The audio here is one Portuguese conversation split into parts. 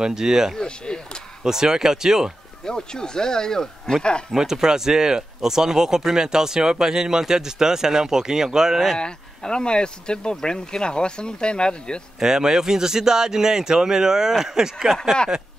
Bom dia, bom dia. O senhor que é o tio? É o tio Zé aí, ó. Muito, muito prazer. Eu só não vou cumprimentar o senhor pra gente manter a distância, né? Um pouquinho agora, né? É, não, mas não tem problema, que na roça não tem nada disso. É, mas eu vim da cidade, né? Então é melhor ficar.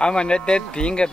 Ah, mas não é de pinga,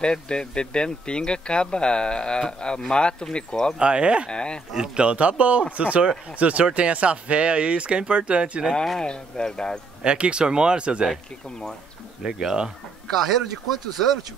bebendo pinga, acaba, a, a, a mato me cobre. Ah, é? É. Então tá bom. Se o, senhor, se o senhor tem essa fé aí, isso que é importante, né? Ah, é verdade. É aqui que o senhor mora, seu É Zé? aqui que eu moro. Legal. Carreiro de quantos anos, tio?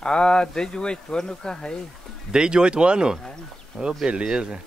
Ah, desde oito anos eu carrei. Desde oito anos? É. Oh, beleza.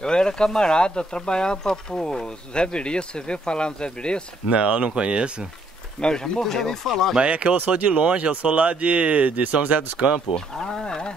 Eu era camarada, eu trabalhava pro Zé Virício, você viu falar no Zé Virício? Não, não conheço. Não, já Eu já morreu. vim falar. Mas é que eu sou de longe, eu sou lá de, de São José dos Campos. Ah, é.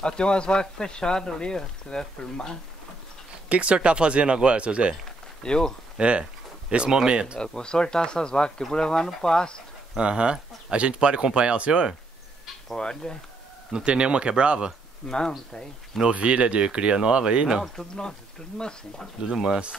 Ah, tem umas vacas fechadas ali, ó, se quiser filmar. O que, que o senhor tá fazendo agora, seu Zé? Eu? É, esse eu- momento. Eu vou soltar essas vacas aqui, vou levar no pasto. Aham. A gente pode acompanhar o senhor? Pode? Não tem nenhuma que é brava? Não, não tem. Novilha de cria nova aí, não? Não, tudo novo, tudo mansinho. Tudo manso.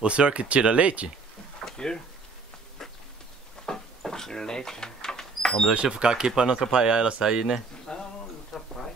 O senhor que tira leite? Leite. Vamos deixar eu ficar aqui pra não atrapalhar ela sair, né? Não, não atrapalha.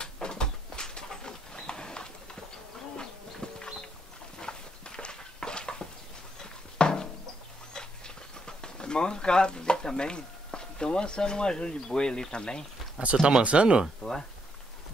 Gados ali também. Estão lançando uma ajuda de boi ali também. Ah, senhor tá mansando? Lá,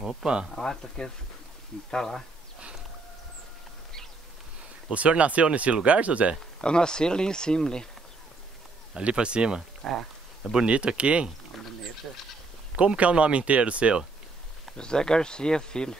Opa. tá, aqui, tá lá. O senhor nasceu nesse lugar, seu Zé? Eu nasci ali em cima ali. Ali pra cima. É. É bonito aqui, hein? Bonito. Como que é o nome inteiro seu? José Garcia, filho.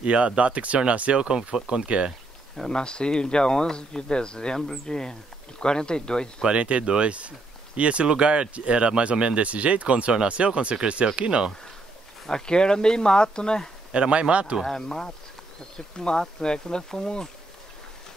E a data que o senhor nasceu, como, quando que é? Eu nasci dia 11 de dezembro de, de 42. 42. E esse lugar era mais ou menos desse jeito quando o senhor nasceu, quando você cresceu aqui, não? Aqui era meio mato, né? Era mais mato? É, mato. É tipo mato, é que nós fomos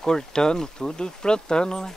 cortando tudo e plantando, né?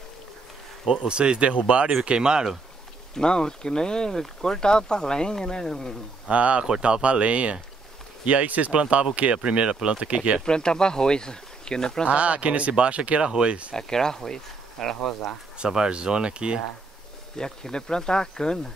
Ou- Vocês derrubaram e queimaram? Não, que nem cortava pra lenha, né? Ah, cortava pra lenha. E aí vocês plantavam o que? A primeira planta, o que, que é? Aqui plantava arroz. Aqui não plantava Ah, aqui arroz. nesse baixo aqui era arroz. Aqui era arroz, era rosar. Essa varzona aqui. É. E aqui nós plantava cana.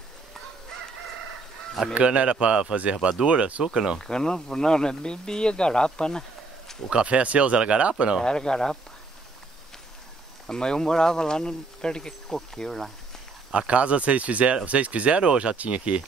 A cana era pra fazer rabadura, açúcar, não? Cana, não, não bebia garapa, né? O café seu era garapa, não? Era garapa. Mas eu morava lá no perto de coqueiro lá. A casa vocês fizeram, vocês fizeram ou já tinha aqui?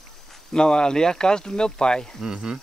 Não, ali é a casa do meu pai. Uhum.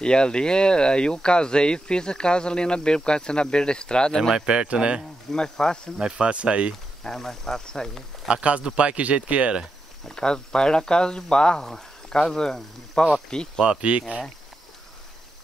E ali, aí eu casei e fiz a casa ali na beira, por causa na beira da estrada, É né? mais perto, né? É mais fácil, né? Mais fácil sair. É mais fácil sair. A casa do pai, que jeito que era? A casa do pai era a casa de barro, casa de pau a pique. Pau a pique. É.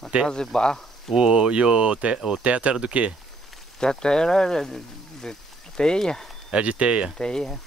Uma Te- casa de barro. O, e o, te- o teto era do quê? O teto era teia, Era de teia. teia.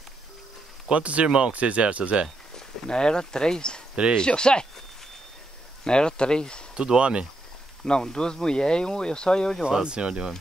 Quantos irmãos que vocês eram, seu Zé? Não era três. Três. Seu, sai! Não era três. Tudo homem? Não, duas mulheres e um, eu, só eu de Só o homem. senhor de homem.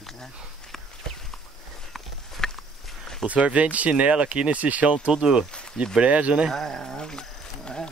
O senhor vem de chinelo aqui nesse chão tudo de brejo, né? Ah,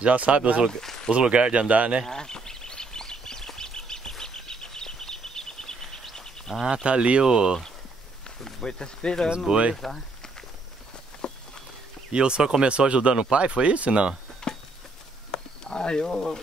Já sabe os, lugar- os lugares de andar, né? Ah, tá ali o. o boi tá esperando. Os boi. tá? E o senhor começou ajudando o pai, foi isso não? Ah, eu,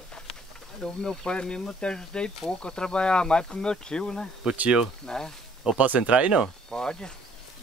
eu. Meu pai mesmo até ajudei pouco. Eu trabalhava mais pro meu tio, né? O tio. né? Eu posso entrar aí não? Pode.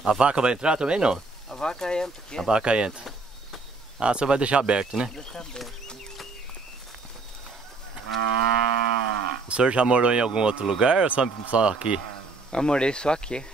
A vaca vai entrar também não? A vaca entra aqui. A vaca entra. Ah, você vai deixar aberto, né? Deixa aberto. O senhor já morou em algum outro lugar ou só, só aqui? Eu morei só aqui.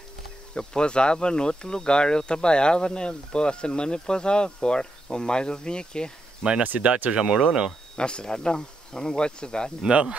Eu posava no outro lugar. Eu trabalhava, né? A semana eu posava fora. O mais eu vim aqui. Mas na cidade o senhor já morou não? Na cidade não. Eu não gosto de cidade. Não? Não.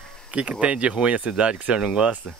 O que, que tem de ruim a cidade que o senhor não gosta?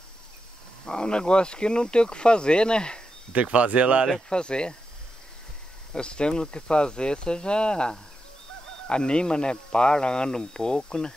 É um negócio que não tem o que fazer, né? Tem que fazer lá, não tem né? o que fazer. Nós temos o que fazer, você já anima, né? Para, anda um pouco, né?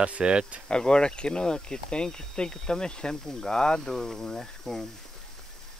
Tá certo. Agora aqui, não, aqui tem que tem que estar mexendo com gado, mexe com.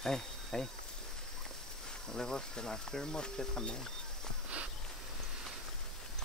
Aí, aí. Vou levar você lá, firma você também.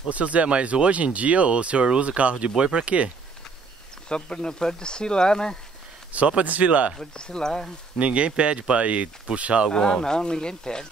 Ô seu Zé, mas hoje em dia o senhor usa carro de boi pra quê? Só para desfilar, né? Só pra desfilar. Vou desfilar. Ninguém pede pra ir puxar algum. Ah, não, ninguém pede.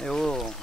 Eu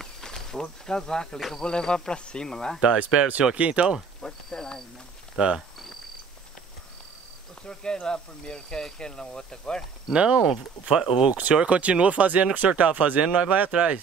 vou casar ali que eu vou levar pra cima lá. Tá, espera o senhor aqui então? Pode esperar aí, né? Tá. O senhor quer ir lá primeiro, quer, quer ir na outra agora? Não, o senhor continua fazendo o que o senhor tava fazendo, nós vai atrás.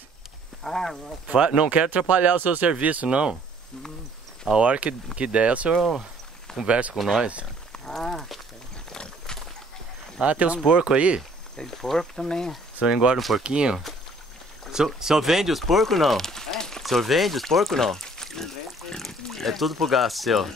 Ah. Fa- Não quero atrapalhar o seu serviço, não. Hum. A hora que, que der, o senhor conversa com nós. Ah, Ah, tem os Não. porcos aí? tem porco também. O senhor engorda um porquinho? O senhor, senhor vende os porcos não? O senhor vende os porcos não? É tudo pro gasto seu.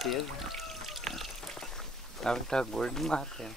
Peso. Tava tá gordo demais, cara.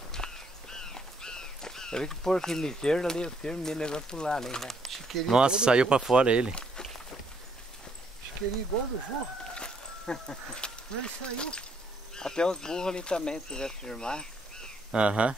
Eu vi que o porco ligeiro ali, o termo me levou pro lado, hein, velho. Nossa, saiu pra fora ele. Chiqueirinho igual do vô. Ele saiu. Até os burros ali também, se quiser firmar. Aham.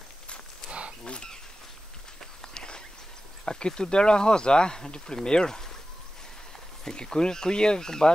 Aqui tudo era rosar, de primeiro. Aqui cuia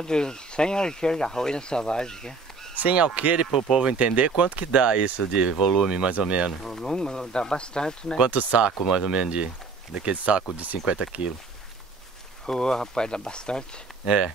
de 100 arqueiros de arroz na savagem aqui. Sem alqueire pro povo entender, quanto que dá isso de volume, mais ou menos? Volume dá bastante, né? Quanto saco, mais ou menos, de, daquele saco de 50 quilos? Ô rapaz, dá bastante. É,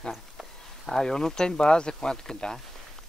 Ah, eu não tenho base quanto que dá.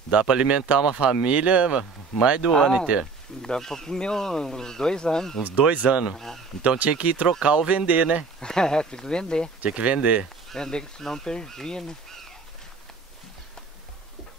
Dá pra alimentar uma família mais do Ah. ano inteiro. Dá pra comer uns dois anos. Uns dois anos. Ah. Então tinha que trocar ou vender, né? É, tem que vender. Tinha que vender. Vender que senão perdia, né?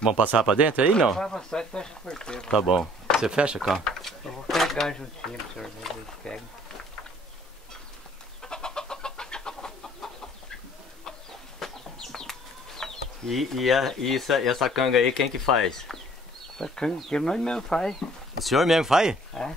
Vamos passar pra dentro aí, não? Vai passar e fecha a porteira. Tá bom. Você fecha, calma. Eu vou pegar juntinho pro senhor ver se pega. E, e, a- e essa, essa canga aí, quem que faz? Essa canga aqui nós mesmo faz. O senhor mesmo faz? É.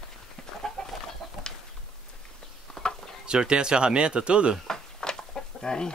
O senhor tem as ferramentas, tudo? Tem.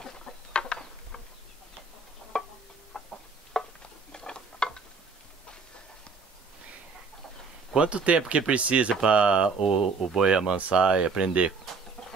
Quanto tempo que precisa para o, o boi amansar e aprender?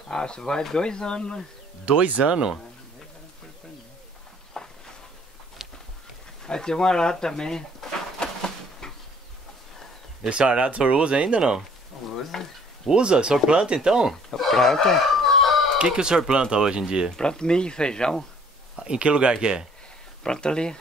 Ah, isso vai dois anos, né? Dois anos? Aí tem um arado também. Esse arado o senhor usa ainda não? Usa. Usa? O senhor planta então? Eu planto, O que, que o senhor planta hoje em dia? planto milho e feijão. Em que lugar que é? Planto ali.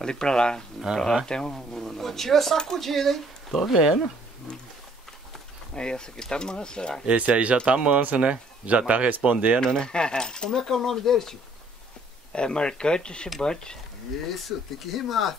Ali pra lá. Pra lá tem um. O tio é sacudido, hein? Tô vendo. Aí essa aqui tá mansa. Esse aí já tá manso, né? Já tá respondendo, né? Como é que é o nome dele, tio? É marcante e chibante. Isso, tem que rimar.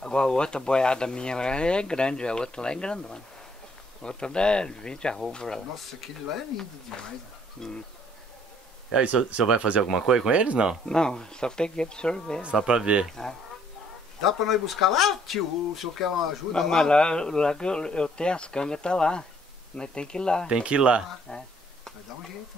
Agora a outra boiada minha lá é grande, a outra lá é grandona. A outra dá 20 arroba lá. Nossa, aquele lá é lindo demais. né? E aí, o senhor, vai fazer alguma coisa com eles, não? Não, só peguei pro senhor ver. Só pra ver. Dá pra nós buscar lá, tio? O senhor quer uma ajuda Não, lá? mas lá, lá que eu, eu tenho as cangas, tá lá. Nós tem que ir lá. Tem que ir lá. Vai dar um jeito.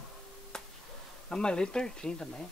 Ah, mas ali pertinho também.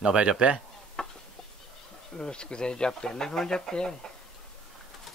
Não vai de a pé? Se quiser ir de a pé, nós vamos de a pé.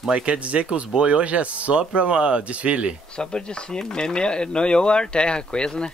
Mas quer dizer que os boi hoje é só pra uma desfile? Só pra descer mesmo. é- Não, eu arterra a coisa, né?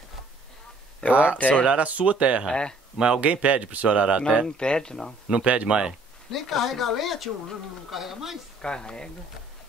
Eu ah, o arterra. senhor arara a sua terra. É, Mas alguém pede pro senhor arar a não, terra? não pede não. Não pede mais? Nem carrega a lenha, tio? Não, não carrega mais? Carrega.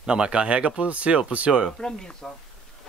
Não, mas carrega pro seu, pro senhor. Pra mim só.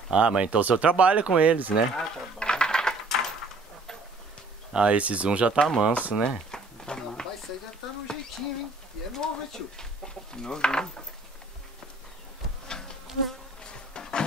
Ah, mas então o senhor trabalha com eles, né? Ah, trabalho. Ah, esses um já tá manso, né? Tá. Rapaz, isso aí já tá no jeitinho, hein? E é novo, hein, tio? Novinho.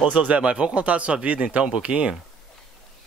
Ô, seu Zé, mas vamos contar a sua vida então um pouquinho?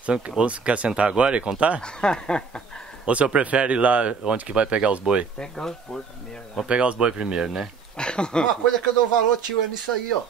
Você- Ou você quer sentar agora e contar? Ou o senhor prefere ir lá onde que vai pegar os boi? Pegar os porcos primeiro lá. Vamos pegar os boi primeiro, né? Uma coisa que eu dou valor, tio, é nisso aí, ó.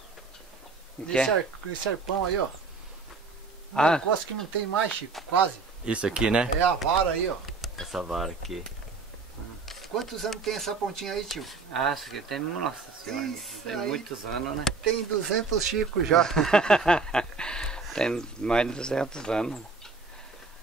Nesse, ar, nesse arpão aí, ó. Um Ah. negócio que não tem mais, Chico, quase. Isso aqui, né? É a vara aí, ó. Essa vara aqui. Quantos anos tem essa pontinha aí, tio? Ah, isso aqui tem, nossa senhora, Isso tem muitos anos, né? Tem 200 Chico já. tem mais de 200 anos.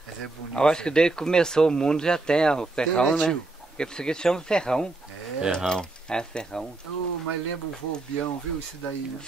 Mas é bonito. Eu acho que desde que começou o mundo já tem ó, o Tem, ferrão, né? tio? Porque isso aqui chama ferrão. É. Ferrão. É, ferrão. Oh, mas lembra o Volbião, viu? Isso daí, né?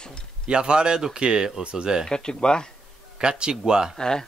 E a vara é do que, ô seu Zé? Catiguá. Catiguá. É.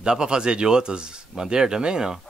Dá pra fazer de outras bandeiras também, não?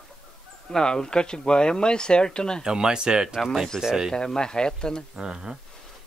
Não, o catiguá é mais certo, né? É o mais certo É mais isso aí. certo, é mais reta, né? Aham.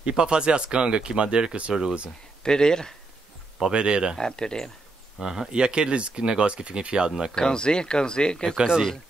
E para fazer as cangas, que madeira que o senhor usa? Pereira. Palmeireira. É, pereira. Aham. E aqueles que- negócio que fica enfiado na canga? Canzi, canzi. aqueles canzi.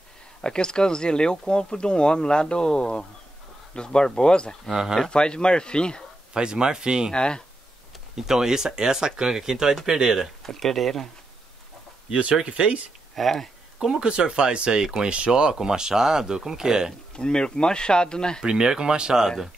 Aqueles canzi ali eu compro de um homem lá do... Dos Barbosa. Aham. Ele faz de marfim. Faz de marfim. É, Então essa, essa canga aqui então é de Pereira. é pereira. E o senhor que fez? É. Como que o senhor faz isso aí? Com enxó, com machado? Como que é? Primeiro com machado, né? Primeiro com machado.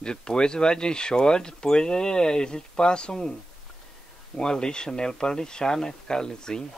Depois vai de enxó, depois é, a gente passa um, uma lixa nele para lixar, né? Ficar lisinho.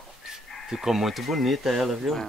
Ficou muito bonita ela, viu? É.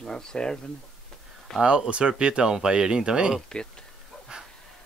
Não serve, né? Ah, o senhor pita um paeirinho também? Ô, Pita.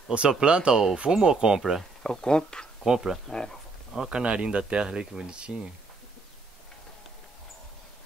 O senhor planta ou fuma ou compra? Eu compro. Compra. É. Olha o canarinho da terra ali, que bonitinho.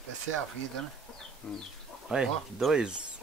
Essa é a vida, né? Olha, Ó. dois.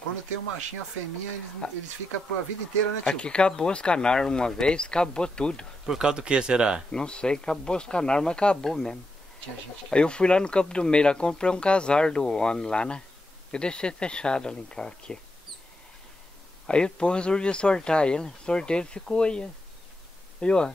Quando tem um machinho a fêmea, eles, eles ficam pra vida inteira, né, tio? Aqui acabou os canários uma vez, acabou tudo. Por causa do que será? Não sei, acabou os canários, mas acabou mesmo. Tinha gente que... Aí eu fui lá no campo do meio, lá comprei um casar do homem lá, né? Eu deixei fechado ali em cá, aqui. Aí depois resolvi sortar ele. Sortei, ele ficou aí. Aí, ó.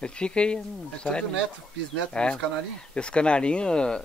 Ele fica aí, não É sai. tudo né? neto, bisneto É. dos canarinhos. Os canarinhos,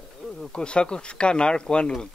só que os canários quando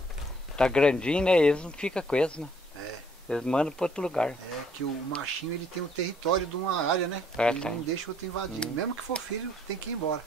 tá grandinho, né? Eles não ficam com eles, né? É. Eles mandam para outro lugar. É que o machinho ele tem o território de uma área, né? É, ele tem. não deixa o outro invadir. Mesmo que for filho, tem que ir embora.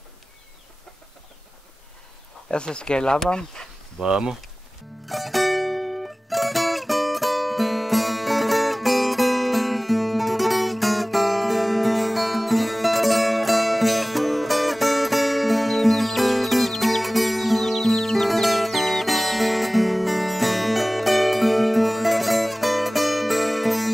Essas que lá vamos. Vamos.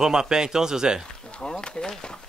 Vamos a pé então, seu Zé? Vamos.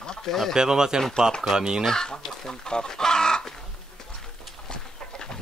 A A pé. pé vamos batendo um papo com o caminho, né? Vamos batendo papo também.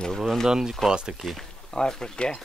Eu vou andando de costa aqui. Olha, por quê?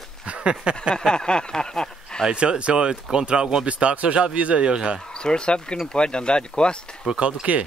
Aí se eu, se eu encontrar algum obstáculo, o senhor já avisa eu já. O senhor sabe que não pode andar de costa? Por causa do quê?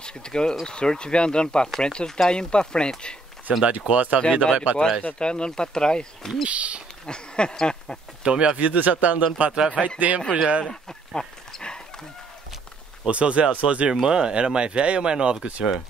Se o senhor estiver andando para frente, o senhor está indo para frente. Se andar de costa, a Se vida andar vai de pra costa, trás. está andando para trás. Ixi. Então minha vida já tá andando pra trás faz tempo já, né? Ô seu Zé, as suas irmãs eram mais velhas ou mais novas que o senhor?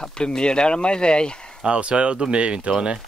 A primeira era mais velha. Ah, o senhor era o do meio então, né?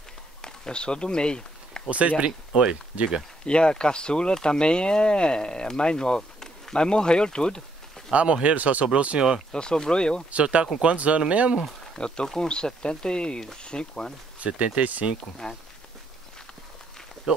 Eu sou do meio. Vocês E a- brin... Oi, diga. E a caçula também é, é mais nova. Mas morreu tudo. Ah, morreram, só sobrou o senhor. Só sobrou eu. O senhor tá com quantos anos mesmo? Eu tô com 75 anos. 75. É.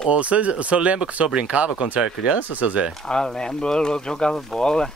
Ô, O senhor, lembra que o senhor brincava quando senhor era criança, seu Zé? Ah, lembro, eu jogava bola.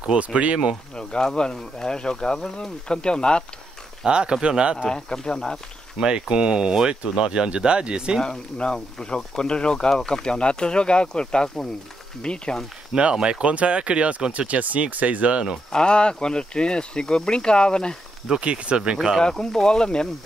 Com os primos? Jogava, é, jogava no campeonato. Ah, campeonato. Ah, é, campeonato. Mas com 8, 9 anos de idade, assim? Não, não, quando eu jogava campeonato, eu jogava eu tava com 20 anos. Não, mas quando você era criança, quando você tinha 5, 6 anos, Ah, quando eu tinha 5 eu brincava, né? do que que você brincava? Brincava com bola mesmo.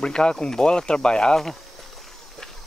Brincava com bola, trabalhava.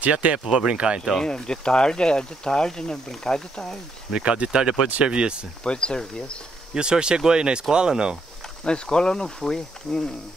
Tinha tempo pra brincar então? Tinha, de tarde, é de tarde, né? Brincar de tarde, Brincar de tarde depois do serviço. depois do serviço. E o senhor chegou aí na escola ou não? Na escola eu não fui. Hum,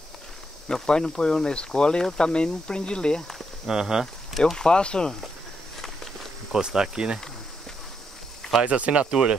Meu pai não põe eu na escola e eu também não aprendi a ler. Aham. Eu faço, Encostar aqui, né? Faz assinatura.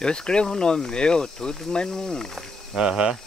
eu escrevo o nome meu, tudo, mas não, Aham.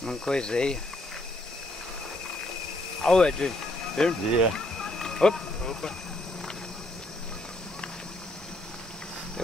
não coisei. Olha, Edinho. Dia.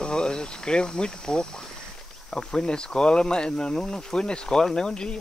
Eu, eu escrevo muito pouco. Eu fui na escola, mas não, não fui na escola nem um dia.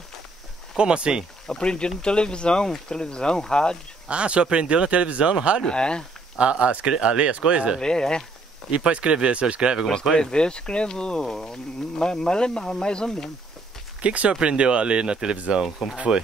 Como assim? Aprendi na televisão, televisão, rádio. Ah, o senhor aprendeu na televisão, no rádio? É, A, a, a ler as a coisas? ler, é. E pra escrever, o senhor escreve alguma Pra coisa? escrever, eu escrevo mais, mais, ou menos. O que, que o senhor aprendeu a ler na televisão? Como que foi?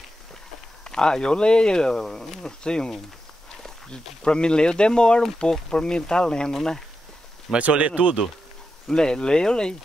Ah, eu leio, assim, pra mim ler eu demoro um pouco pra mim estar lendo, né? Mas o senhor lê tudo? Leio, leio, eu leio.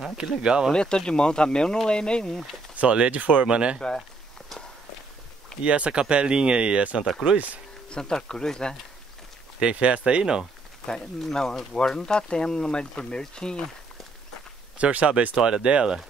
Ah, que legal, né? Letra de mão também eu não leio nenhum. Só lê de forma, né? É. E essa capelinha aí, é Santa Cruz? Santa Cruz, né? Tem festa aí, não? Tá- Não, agora não tá tendo, mas primeiro tinha. O senhor sabe a história dela?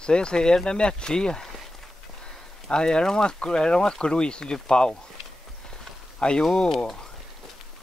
Sei, sei, era da minha tia. Aí era uma, era uma cruz de pau. Aí o,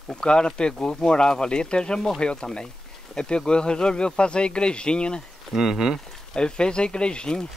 o cara pegou, morava ali, até já morreu também. Ele pegou e resolveu fazer a igrejinha, né? Uhum. Aí ele fez a igrejinha.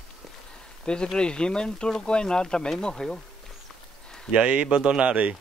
Fez a igrejinha, mas não trocou em nada também, morreu. E aí abandonaram aí.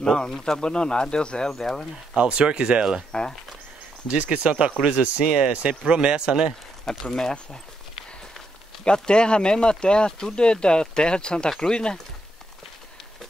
Não, não tá abandonado, deu zero dela, né? Ah, o senhor quis ela. É, Diz que Santa Cruz assim é sempre promessa, né? a promessa. A terra mesmo, a terra, tudo é da terra de Santa Cruz, né?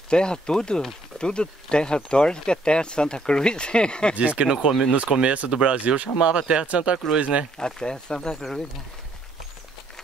Terra, tudo, tudo terra torta que é terra de Santa Cruz. Diz que no come- nos começos do Brasil chamava Terra de Santa Cruz, né? a terra de Santa Cruz, né?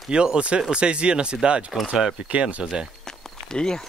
E você- vocês iam na cidade quando você era pequeno, seu Zé? Ia.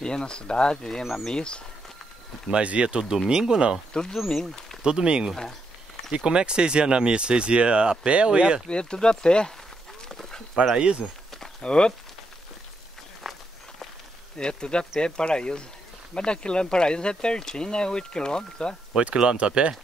Ia na cidade, ia na missa, Mas ia todo domingo ou não? tudo domingo. Todo domingo. É. E como é que vocês iam na missa? Vocês iam a pé ou ia Ia, ia tudo a pé. paraíso? Opa! É tudo a pé, paraíso. Mas daqui lá em paraíso é pertinho, né? 8 quilômetros, tá? 8 km a pé?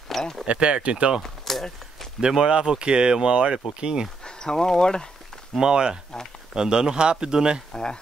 É, É perto então? perto. Demorava o quê? Uma hora e pouquinho? É uma hora. Uma hora? Andando rápido, né? É.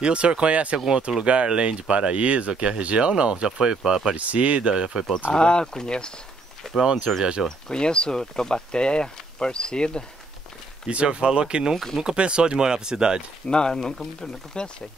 E o senhor conhece algum outro lugar além de Paraíso, aqui a região? Não? Já foi para Aparecida, já foi para outro lugar? Ah, conheço. Para onde o senhor viajou? Conheço Tobaté, Parcida. E o senhor falou que nunca, nunca pensou de morar para cidade. Não, eu nunca, nunca pensei.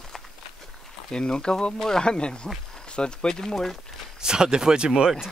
E nunca vou morar mesmo. Só depois de morto. Só depois de morto.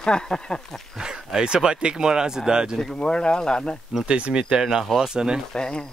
Aí você vai ter que morar na cidade, Tem né? que morar lá, né? Não tem cemitério na roça, né? Não tem.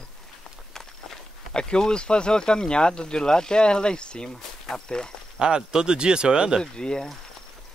Aqui eu uso fazer uma caminhada de lá até lá em cima, a pé. Ah, todo dia o senhor anda? Todo dia.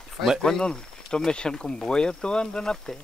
Faz Mas. Quando tô mexendo com boi, eu tô andando a pé.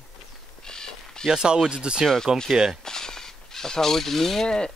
E a saúde do senhor, como que é? A saúde minha é.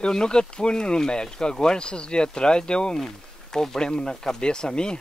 Eu nunca fui no médico. Agora, esses dias atrás, deu um problema na cabeça minha.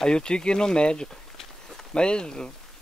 Aí eu tive que ir no médico. Mas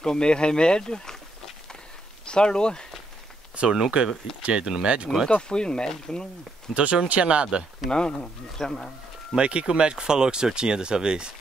tomei remédio, sarou. O senhor nunca tinha ido no médico Nunca antes? fui no médico. Não, Então o senhor não tinha nada. não, não, não tinha nada. Mas o que, que o médico falou que o senhor tinha dessa vez?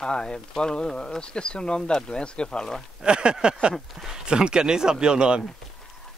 Ah, ele falou. Eu esqueci o nome da doença que ele falou. Você não quer nem saber o nome.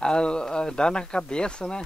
Ah, ah, dá na cabeça, né?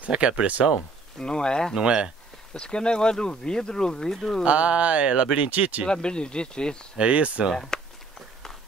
Será que é pressão? Não é. Não é? Isso que é o negócio do vidro, o vidro. Ah, é labirintite? Labirintite, isso. É isso? É.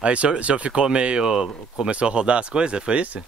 Aí o senhor, o senhor ficou meio. começou a rodar as coisas, foi isso?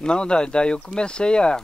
Não, daí, daí eu comecei a.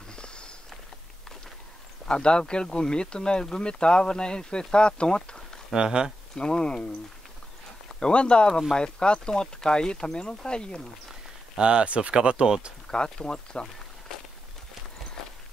a dar aquele gomito, né? Gomitava, né? E ficava tonto. Aham. Não, eu andava, mas ficava tonto. Cair também não caía, não. Ah, o senhor ficava tonto. Ficava tonto só.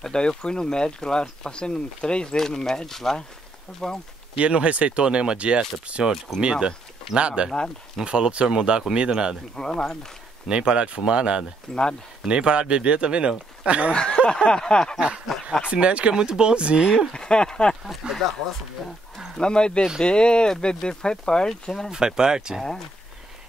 Aí daí eu fui no médico lá, passei três vezes no médico lá. Foi bom. E ele não receitou nenhuma dieta pro senhor de comida? Nada? Não, nada. Não falou pro senhor mudar a comida, nada? Não falou nada. Nem parar de fumar, nada? Nada. Nem parar de beber também não. Esse médico é muito bonzinho. É da roça mesmo. Não, mas beber, beber faz parte, né? Faz parte? É.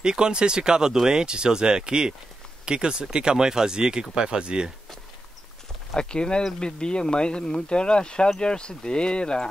E quando vocês ficavam doentes, seu Zé, aqui, que, que, que, que a mãe fazia, o que, que o pai fazia? Aqui né, bebia mais, muito era chá de arcideira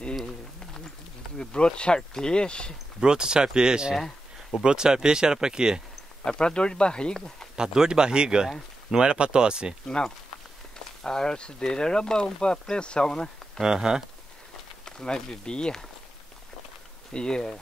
e, broto de charpeixe. Broto de sarpeixe. É, O broto de sarpeixe era pra quê? é pra dor de barriga. Pra dor de barriga? É. Não era pra tosse? Não. A arcideira era bom pra pressão, né? Aham. Nós bebia. E, é,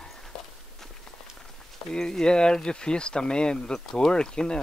e, e era difícil também, doutor aqui, né?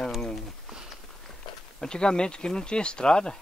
Antigamente aqui não tinha estrada,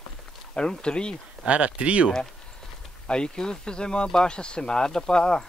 era um trio. Ah, era trio? É. Aí que fizemos uma baixa assinada para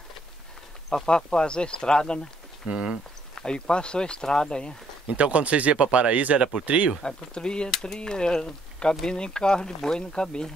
fazer a estrada, né? Uhum. Aí passou a estrada aí. Então quando vocês iam pra Paraíso era por trio? Aí pro trio, trio, era- cabia nem carro de boi, não cabia.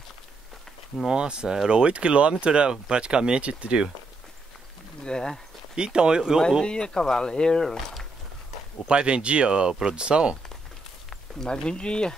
Nossa, era 8 quilômetros, era praticamente trio. É. Então, eu, eu- ia cavaleiro, o pai vendia a produção mas vendia.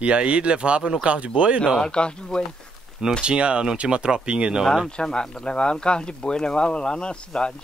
e aí levava no carro de boi ou Levava não? no carro de boi. Não tinha, não tinha uma tropinha não, não, né? não tinha nada. Levava no carro de boi, levava lá na cidade.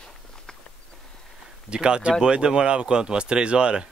De tudo carro de carro de boi boi. demorava quanto? Umas 3 horas?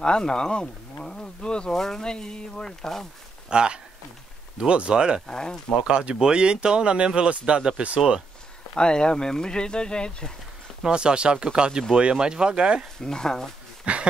Ah não, umas duas horas nem e voltava. Ah, duas horas? É. Mas o carro de boi ia então na mesma velocidade da pessoa? Ah é, o mesmo jeito da gente. Nossa, eu achava que o carro de boi ia mais devagar. Não.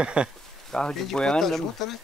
Carro de de boi anda, junta, né?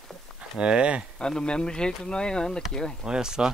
É, anda do mesmo jeito que nós anda aqui, ué. olha só.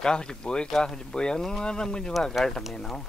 Carro de boi, carro de boi, não anda muito devagar também não.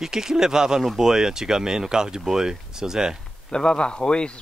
E o que que levava no boi antigamente, no carro de boi, seu Zé? Levava arroz,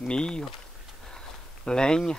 milho, lenha,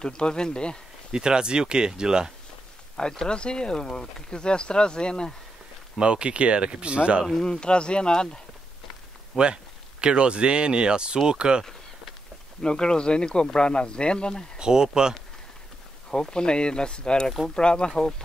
tudo para vender. E trazia o que de lá? Aí trazia, o que quisesse trazer, né? Mas o que que era que precisava? não, não trazia nada. Ué, querosene, açúcar, No querosene comprar nas vendas, né? roupa. Roupa né? na cidade ela comprava roupa.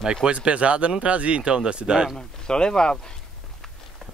Mas coisa pesada não trazia então da cidade. Não, não, só levava.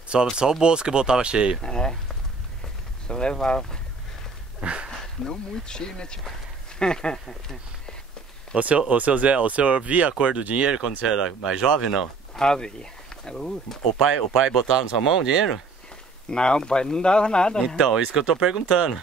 Só, só o bolso que voltava cheio. É. Só levava. Não muito cheio, né, tio? Ô seu, ô seu Zé, o senhor via a cor do dinheiro quando você era mais jovem, não? Havia. Uh, O pai, o pai botava na sua mão o dinheiro? não, o pai não dava nada. né? Então, isso que eu tô perguntando.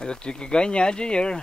Eu tinha que ganhar dinheiro.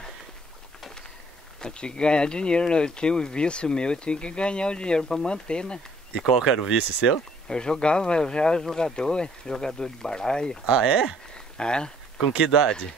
Eu tinha que ganhar dinheiro. Eu tinha um vício meu, eu tinha que ganhar o dinheiro para manter, né? E qual que era o vício seu? Eu jogava, eu já era jogador, jogador de baralho. Ah, é? É. Com que idade?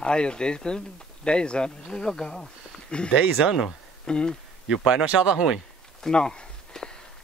Ah, eu desde os 10 anos eu jogava. 10 anos? Hum. E o pai não achava ruim? Não.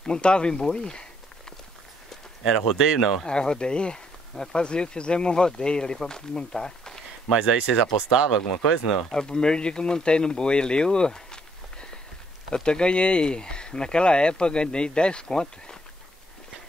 Montava em boi, Era rodeio, não? aí rodeia. Nós fazia, fizemos um rodeio ali para montar. Mas aí vocês apostavam alguma coisa, não? O primeiro dia que eu montei no boi ali, eu, eu até ganhei, naquela época ganhei 10 contas.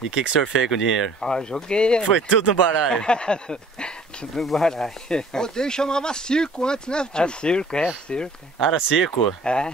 E o que, que o senhor fez com o dinheiro? Ah, joguei Foi tudo no baralho. tudo no baralho. Rodeio chamava circo antes, né, É tio? circo, é circo. Ah, Era circo. É.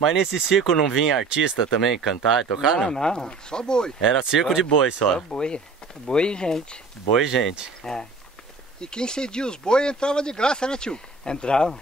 Mas nesse circo não vinha artista também cantar e tocar, Não, não? não. Só boi. Era circo de boi Só só. boi. Boi e gente. Boi, gente. É. E quem cedia os boi entrava de graça, né, tio? Entrava.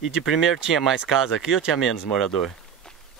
E de primeiro tinha mais casa aqui ou tinha menos morador?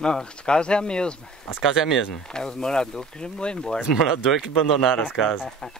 Não, as casas é a mesma. As casas é a mesma. É os moradores que já foram embora. Os moradores que abandonaram as casas.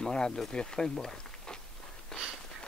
Morador que já foi embora.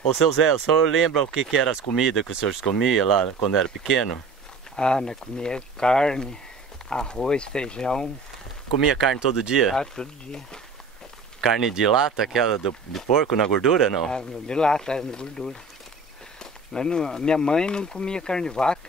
Ô seu Zé, o senhor lembra o que, que eram as comidas que o senhor comia lá quando era pequeno? Ah, nós comia carne, arroz, feijão, Comia carne todo dia? ah, todo dia. Carne de lata, aquela do, de porco na gordura, não? Ah, de lata, de gordura. Mas não- minha mãe não comia carne de vaca,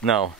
Não.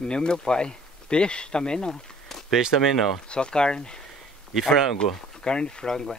Nem o meu pai. Peixe também não, Peixe também não. só carne. E frango? Carne de frango, é.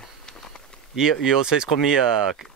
E, e vocês comiam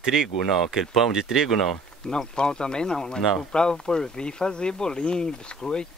trigo, não? Aquele pão de trigo, não? Não, pão também não. Nós Não. comprava por vir e fazia bolinho, biscoito.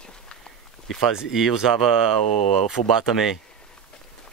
E, faz, e usava o, o fubá também?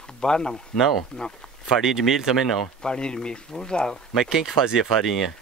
Fubá não, Não? não. Farinha de milho também não. Farinha de milho usava. Mas quem que fazia farinha?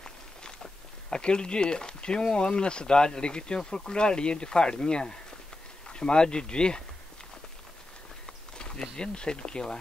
Aquele dia, tinha um homem na cidade ali que tinha uma procuraria de farinha, chamada Didi. Didi não sei do que lá.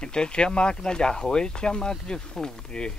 Então tinha máquina de arroz, tinha máquina de, de,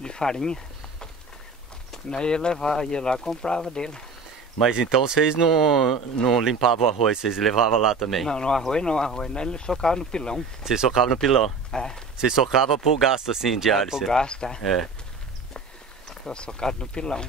de farinha. Daí ia levar, ia lá comprava dele. Mas então vocês não, não limpavam o arroz, vocês levavam lá também? Não, no arroz não, arroz não, ele socava no pilão. Vocês socavam no pilão? É. Vocês socavam pro gasto assim, diário? Pro cê- gasto, tá? É. Ficava socado no pilão.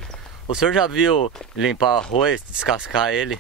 O senhor já viu limpar o arroz, descascar ele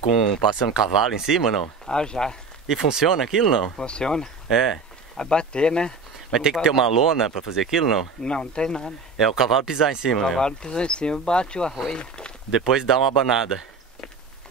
com passando cavalo em cima, não? Ah, já, E funciona aquilo, não? funciona. É. A bater, né? Mas tem que ter uma lona para fazer aquilo, não? Não, não tem nada. É o cavalo pisar em O cima, mesmo. cavalo pisa em cima, bate o arroz. Depois dá uma banada.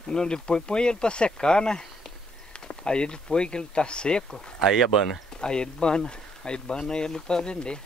Não, depois põe ele pra secar, né? Aí depois que ele tá seco, Aí abana. aí ele bana. Aí bana ele pra vender.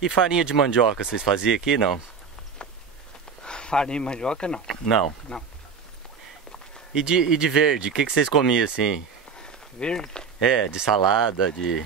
E farinha de mandioca vocês faziam aqui, não? Farinha de mandioca não. Não. Não. E de, e de verde, o que, que vocês comiam assim? Verde. É, de salada, de.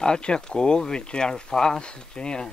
Ah, tinha couve, tinha alface, tinha.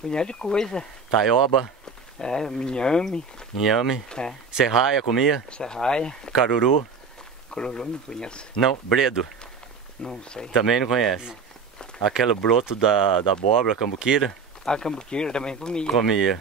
Punhado de coisa. taioba, É, minhame, inhame, é, serraia comia, serraia, caruru. cororô não conheço. Não, bredo, Não sei. também não conhece. Aquele broto da, da abóbora, cambuquira, A cambuquira também comia. comia.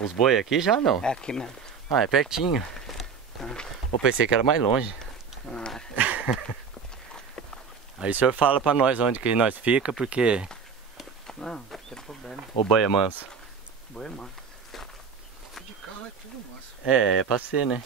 Os boi aqui já não. É aqui mesmo. Ah, é pertinho. Eu pensei que era mais longe. Ah, Aí o senhor fala pra nós onde que nós fica, porque não, não tem problema. o boi é manso. Boa, mano. De carro é tudo manso. É, é pra ser, né?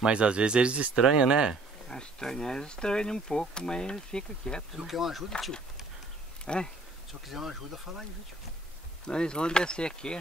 Mas às vezes eles estranham, né? A estranha estranha um pouco, mas ele fica quieto. Se eu Né? quer uma ajuda, tio? É? Se eu quiser uma ajuda, fala aí, viu, tio? Nós vamos descer aqui.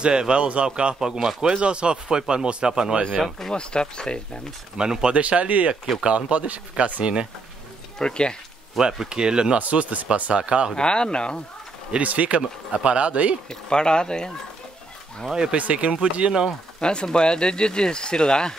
Seu Zé, vai usar o carro para alguma coisa ou só foi para mostrar para nós Só mesmo? pra mostrar pra vocês mesmo. Mas não pode deixar ele aqui, o carro não pode deixar ficar assim, né? Por quê? Ué, porque ele não assusta se passar carro? Ah, não. Eles ficam parados aí? Fica parado aí. Ah, eu pensei que não podia, não. Nossa, boiado é de desfilar.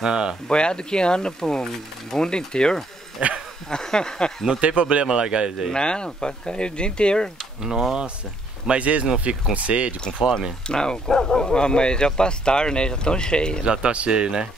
Ah, Boiado que anda pro mundo inteiro. não tem problema largar eles aí. Não, pode aí o dia inteiro. Nossa. Mas eles não ficam com sede, com fome? Não, com- com- mas já pastaram, né? Já estão cheios. Já tá cheio, né?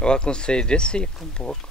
Eu aconselho desse um pouco.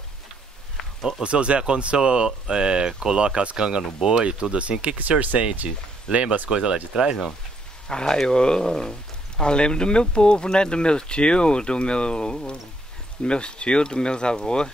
Ô, ô seu Zé, quando o senhor é, coloca as cangas no boi e tudo assim, o que, que o senhor sente? Lembra as coisas lá de trás, não? Ah, eu, eu lembro do meu povo, né? Do meu tio, do meu. Dos meus tios, dos meus avós,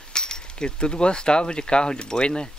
que tudo gostava de carro de boi, né?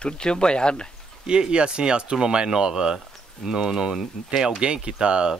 Tudo tinha boiada. E, e assim, as turmas mais novas, não, não, tem alguém que tá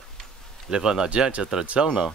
levando adiante a tradição, não?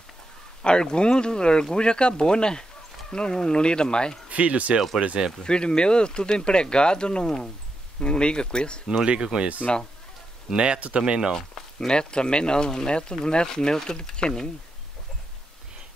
Argum, Argum já acabou, né? Não, não, não lida mais. Filho seu, por exemplo, Filho meu, tudo empregado, não, não liga com isso. não liga com isso? Não. Neto também não. Neto também não. Neto, neto meu, tudo pequenininho.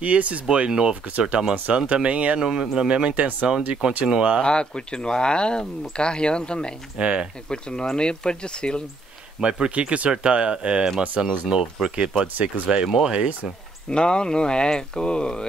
E esses boi novos que o senhor está amansando também é no- na mesma intenção de continuar. Ah, continuar carreando também. É. E Continuando ir para desfile. Mas por que, que o senhor está é, amansando os novos? Porque pode ser que os velhos morram, é isso? Não, não é.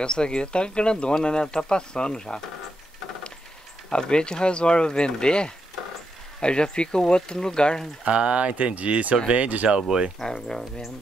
Essa aqui tá grandona, né? Tá passando já. A vez de resolve vender, aí já fica o outro lugar. Né? Ah, entendi. O senhor vende já o boi. Aí eu vendo.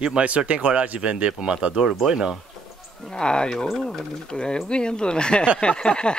E, mas o senhor tem coragem de vender para o matador o boi, não? Ah, eu, eu vendo, né?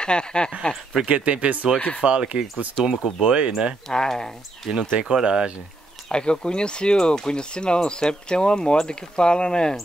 Porque tem pessoa que fala que costuma com o boi, né? ah, é. E não tem coragem. Aí que eu conheci, eu conheci não, sempre tem uma moda que fala, né?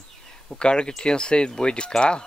O cara que tinha seis boi de carro,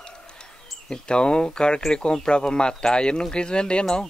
então o cara que ele comprava pra matar, ele não quis vender não.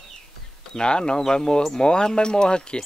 Não, não, vai mor morra, mas morra aqui.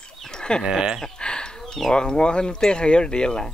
É. Morra, morra no terreiro dele lá.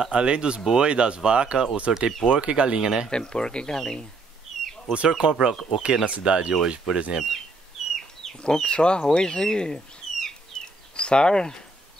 A- além dos boi, das vacas, o senhor tem porco e galinha, né? Tem porco e galinha. O senhor compra o que na cidade hoje, por exemplo? Eu compro só arroz e sar.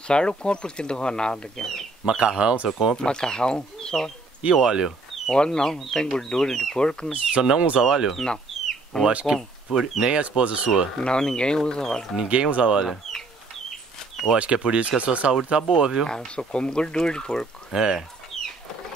Sar eu compro aqui do Ronaldo aqui. Macarrão, o senhor compra? Macarrão, só. E óleo? Óleo não, não tem gordura de porco, né? O senhor não usa óleo? Não. Eu não acho como. que por- nem a esposa sua. Não, ninguém usa óleo. Ninguém usa óleo. Eu acho que é por isso que a sua saúde tá boa, viu? Ah, eu só como gordura de porco. É.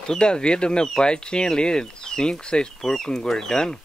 Toda a vida meu pai tinha ali cinco, seis porcos engordando.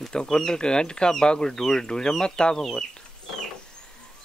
Então quando antes de acabar a gordura de um já matava o outro.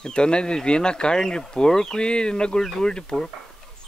Então nós vivíamos na carne de porco e na gordura de porco.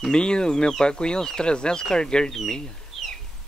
Milho, meu pai colhia uns 300 cargueiros de milho.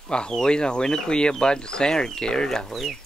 Arroz, arroz não colhia abaixo de 100 arqueiros de arroz.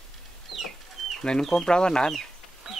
Nós não comprava nada.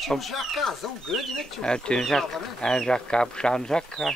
Tinha um jacazão grande, né, tio? É, tinha Colocava, jacá, né? é, jacá, puxava no jacá,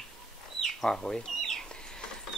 o arroz.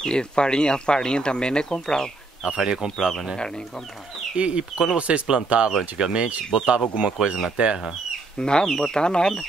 E farinha, a farinha também nós comprava. A farinha comprava, A né? farinha comprava. E, e quando vocês plantavam antigamente, botava alguma coisa na terra? Não, não botava nada.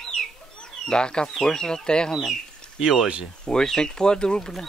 Dava com a força da terra mesmo. E hoje? Hoje tem que pôr adubo, né?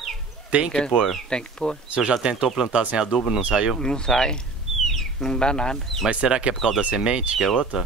Tem que Porque- pôr. Tem que pôr. O senhor já tentou plantar sem adubo, não saiu? Não sai. Não dá nada. Mas será que é por causa da semente, que é outra?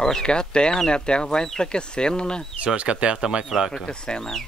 Eu acho que é a terra, né? A terra vai enfraquecendo, né? O senhor acha que a terra está mais fraca? Enfraquecendo, né?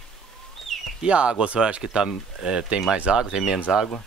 E a água, o senhor acha que tá, é, tem mais água, tem menos água?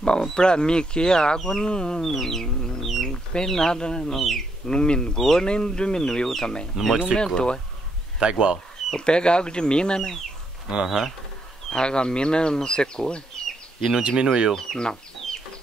Bom, pra mim aqui a água não, não fez nada, né? Não, não mingou nem diminuiu também. Não modificou. aumentou. Tá igual. Eu pego água de mina, né? Aham. A água mina não secou. E não diminuiu. Não.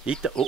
Eita, o,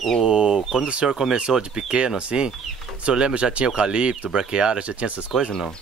o- quando o senhor começou de pequeno assim, o senhor lembra já tinha eucalipto, braquiária, já tinha essas coisas ou não?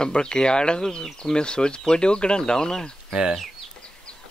A braquiária começou depois deu grandão, né? É.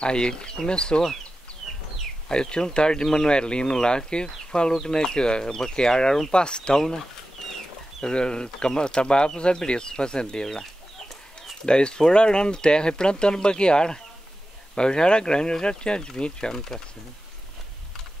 Aí que começou. Aí eu tinha um tarde de Manuelino lá que falou que, né, que a braquiária era um pastão, né? Eu, eu, eu trabalhava para os abriscos, fazendeiros lá. Daí eles foram arando terra e plantando braquiária. Mas eu já era grande, eu já tinha de 20 anos pra cima.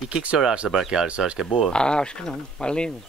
E o que, que o senhor acha da braquiária? O senhor acha que é boa? Ah, acho que não. Ali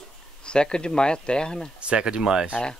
seca demais a terra, né? Seca demais. É.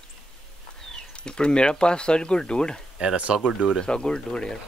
E primeiro passou de gordura, Era só gordura. só gordura era.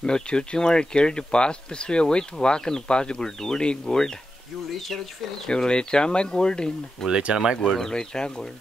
Meu tio tinha um arqueiro de pasto, possuía oito vacas no pasto de gordura e gorda. E o leite era diferente. E o leite era mais gordo ainda. O leite era mais O gordo. leite era gordo.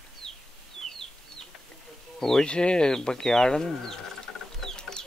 Hoje, baqueara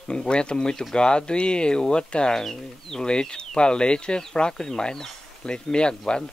não, aguenta muito gado e outra, o leite para leite é fraco demais, né? Leite meio aguado.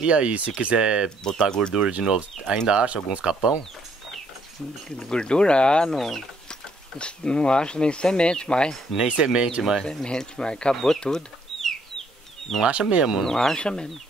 E aí, se quiser botar gordura de novo, ainda acha alguns capão? Gordura, ah, não, não acho nem semente mais. Nem semente, Nem mas. Semente, mas acabou tudo. Não acha mesmo. Não Não. acha mesmo.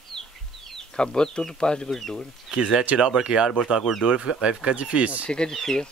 Acabou tudo para de gordura. Quiser tirar o braquiário e botar gordura, vai ficar difícil. Fica difícil.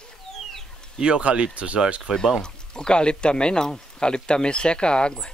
E o eucalipto, acha que foi bom? O calipo também não. O calipo também seca a água.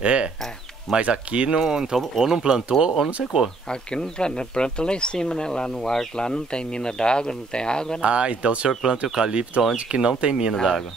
É. É. Mas aqui não, então, ou não plantou ou não secou. Aqui não planta, planta lá em cima, né? Lá no arco, lá não tem mina d'água, não tem água, né? Ah, então o senhor planta eucalipto onde que não tem mina Ah. d'água.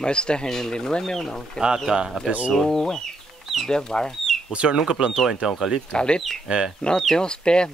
Mas esse terreno ali não é meu, não. que é Ah, do- tá, a pessoa. Ué, Devar. O senhor nunca plantou então eucalipto? Calipo? É. Não, tem uns pés.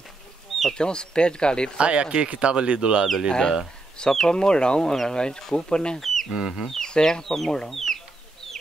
Só tem uns pés de só Ah, é pra- aquele que tava ali do lado ali É. da. Só pra morão, a gente culpa, né? Uhum. Serra pra morão,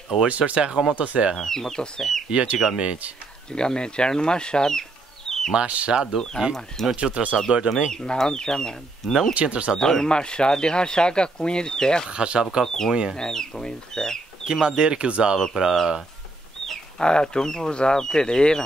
Hoje o senhor serra com a motosserra. motosserra. E antigamente? Antigamente era no machado. Machado? Ah, machado. não tinha o traçador também? Não, não tinha nada. Não tinha Era traçador? no machado e rachar com a cunha de ferro. Rachava com a cunha. Era cunha de ferro. Que madeira que usava pra, Ah, a turma usava pereira.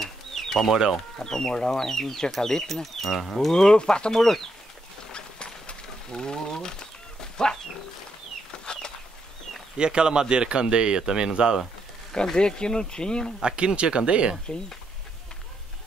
pra morão? Dá pra morão, é. não tinha calipo, né? Aham. Ô, faça morão! E aquela madeira candeia também não usava? Candeia aqui não tinha, né? Aqui não tinha candeia? Não tinha.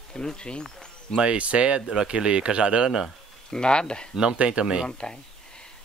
Aqui não tinha. Mas cedro, aquele cajarana, Nada. não tem também. Não tem.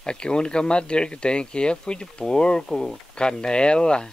Aqui a única madeira que tem aqui é fui de porco, canela,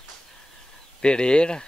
pereira,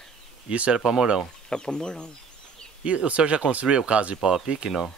Isso era pra morão. só pra morão. E o senhor já construiu casa de pau a pique, não?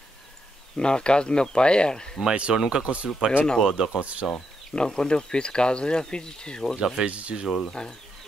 Na casa do meu pai era. Mas o senhor nunca construiu, participou da construção? Não, quando eu fiz casa eu já fiz de tijolo. Já né? fez de tijolo. É.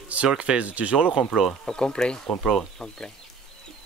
O senhor que fez o tijolo ou comprou? Eu comprei, Comprou. comprei.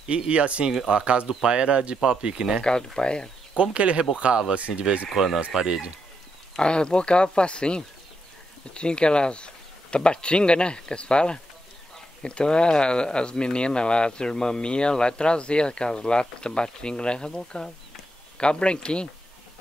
E, e, assim, a casa do pai era de pau a pique, Na né? casa do pai era. Como que ele rebocava assim de vez em quando as paredes? Ah, rebocava facinho. Eu tinha aquelas tabatinga, né? Que se fala. Então a- as meninas lá, as irmãs minhas lá traziam aquelas latas de tabatinga lá e rebocava. Ficava branquinho.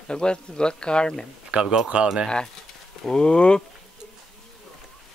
Eu gosto igual carne mesmo. Ficava igual carro, né? Ah. Uh,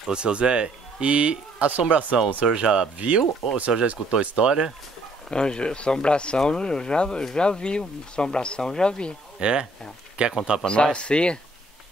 Ô seu Zé, e assombração, o senhor já viu ou o senhor já escutou a história? assombração, eu já, eu já vi. Assombração, eu já vi. É? É. Quer contar pra nós? Saci,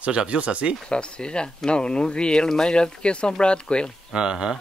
O senhor já viu o Saci? saci já. Não, não vi ele, mas já fiquei assombrado com ele. Aham.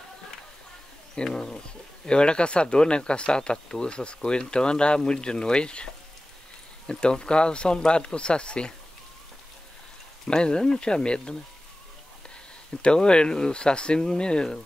Eu, eu era caçador, né? Caçava tatu, essas coisas, então eu andava muito de noite. Então eu ficava assombrado com o saci. Mas eu não tinha medo, né? Então ele- o saci me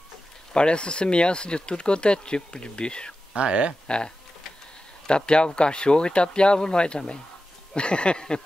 parece semelhança de tudo quanto é tipo de bicho. Ah, é? É. Tapeava o cachorro e tapeava nós também.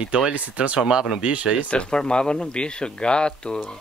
Então ele se transformava no bicho, é Se isso? transformava num bicho, gato,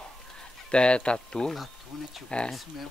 é, tatu. Tatu, né, tio? É. Isso mesmo.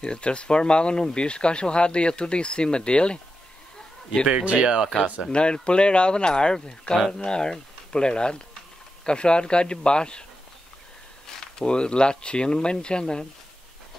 Ele transformava num bicho, o cachorrado ia tudo em cima dele. E Ele perdia pule- a caça. Não, ele puleirava na árvore, ficava Ah. na árvore, puleirado. O cachorrado ficava de baixo. O latino, mas não tinha nada.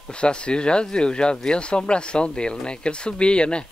O Saci já viu, já vi a assombração dele, né? Que ele subia, né?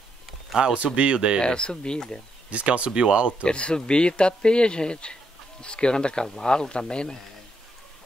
Ah, o subio dele. É, eu subi dele. Diz que é um subio alto. Ele subia e tapeia a gente. Diz que anda a cavalo também, né?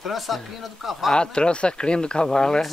Trança a crina do cavalo, Ah, né? trança a crina do cavalo, é.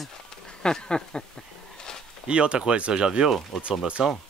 E outra coisa, o senhor já viu? Outra assombração?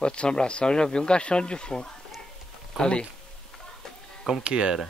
Outra assombração, eu já vi um caixão de defunto. Como? Ali. Como que era?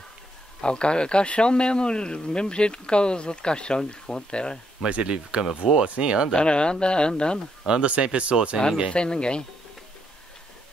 Ah, o ca- caixão mesmo, do mesmo jeito que os outros caixão de defunto. Era. Mas ele voa assim, anda? Anda, anda, andando. Anda sem pessoa, sem anda ninguém. sem ninguém.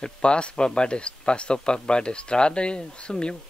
Ele passa pra baixo passou para baixo da estrada e sumiu.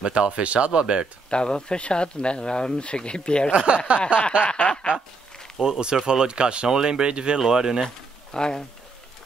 Mas tava fechado ou aberto? Tava fechado, né? Eu não cheguei perto. O, o senhor falou de caixão, eu lembrei de velório, né? ah, é.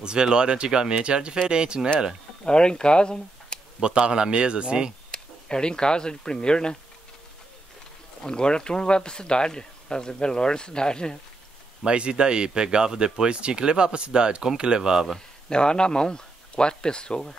Os velórios antigamente era diferente, não era? Era em casa, né? Botava na mesa assim? Era em casa de primeiro, né? Agora a turma vai pra cidade, fazer velório na cidade, né? Mas e daí? Pegava depois, tinha que levar pra cidade. Como que levava? Levar na mão, quatro pessoas.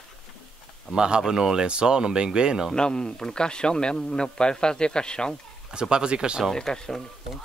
Amarrava no lençol, no benguê, não? Não, no caixão mesmo. Meu pai fazia caixão. Seu pai fazia caixão. Fazia caixão de fundo.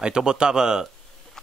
Aí então botava.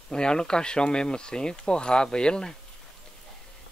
Punhava no caixão mesmo assim, forrava ele, né?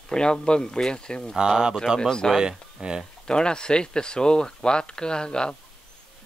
Punhava banguê assim, um Ah, botava banguê. É. Então era seis pessoas, quatro carregavam.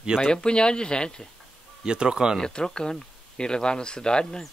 Ia, Mas tro- ia punhado de gente, ia trocando. ia trocando. Ia levar na cidade, né?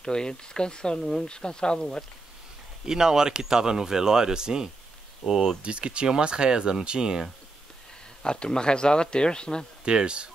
Então ia descansando, um descansava o outro. E na hora que tava no velório, assim, o... diz que tinha umas rezas, não tinha? A turma rezava terço, né? Terço.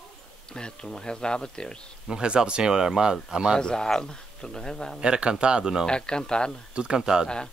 É, a turma rezava terço. Não rezava o Senhor armado, amado? Rezava, tudo rezava. Era cantado, não? Era cantado. Tudo cantado. É.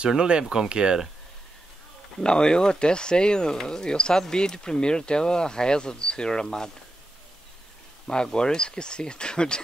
O senhor não lembra como que era? Não, eu até sei, eu, eu sabia de primeiro até a reza do Senhor amado. Mas agora eu esqueci tudo.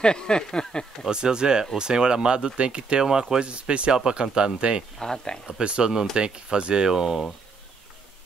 Ô, seu Zé, o Senhor amado tem que ter uma coisa especial pra cantar, não tem? ah, tem. A pessoa não tem que fazer um...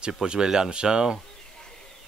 Tipo, ajoelhar no chão.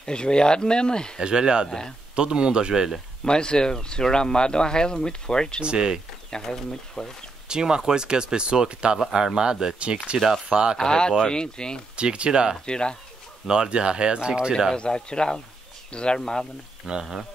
É joelhado mesmo, né? É ajoelhado. É. Todo mundo ajoelha. Mas é, o Senhor amado é uma reza muito forte, né? Sei. É uma reza muito forte. Tinha uma coisa que as pessoas que estavam armadas tinha que tirar a faca, ah, revólver. sim, sim. Tinha que tirar. Tirar. Na hora de reza Na tinha que hora de tirar. rezar, tirava. Desarmado, né? Aham.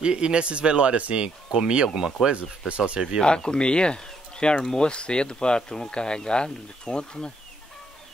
E, e nesses velórios, assim, comia alguma coisa? O pessoal servia? Ah, comia. Tinha almoço cedo para a turma carregar, do defunto, né?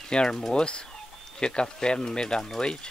Tinha almoço. Tinha café no meio da noite.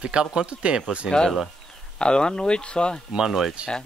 Ficava quanto tempo, assim, no Ficava. velório? Ah, uma noite só. Uma noite. É.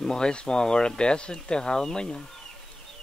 Se morresse uma hora dessa, enterrava amanhã.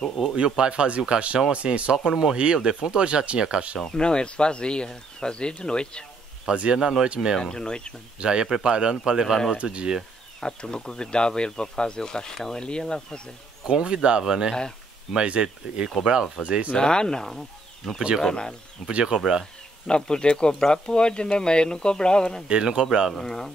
O- o- e o pai fazia o caixão, assim, só quando morria o defunto ou já tinha caixão? Não, eles faziam. Fazia de noite. Fazia na noite É, mesmo. de noite mesmo. Já ia preparando para levar no É. outro dia. A turma convidava ele para fazer o caixão, ele ia lá fazer. Convidava, né? É. Mas ele, ele cobrava fazer isso? era? Ah, não. Não podia cobrar nada. Não podia cobrar. Não, poder cobrar pode, né? Mas ele não cobrava, né? Ele não cobrava. Não.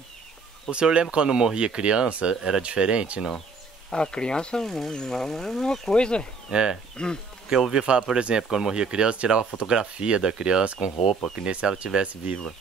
O senhor lembra quando morria criança? Era diferente, não? A criança não, é a mesma coisa. É. Porque eu ouvi falar, por exemplo, quando morria criança, tirava fotografia da criança com roupa, que nem se ela estivesse viva.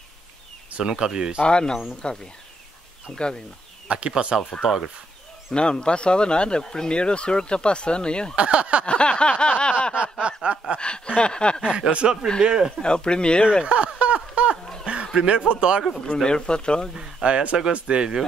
O senhor nunca viu isso? Ah, não, nunca vi. Nunca vi, não. Aqui passava fotógrafo? Não, não passava nada. Primeiro é o senhor que tá passando aí. Eu sou a primeira, É o primeiro, é. primeiro fotógrafo. o primeiro fotógrafo. Ah, essa eu gostei, viu?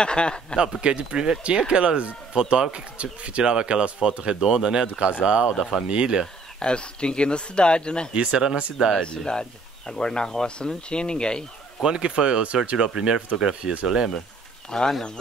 Não, porque de primeiro tinha aquelas fotógrafos que ti- que tirava aquelas fotos redondas, né, do casal, da família. Você tinha que ir na cidade, né? Isso era na Na cidade. cidade. Agora na roça não tinha ninguém. Quando que foi o senhor tirou a primeira fotografia, o senhor lembra? Ah, não.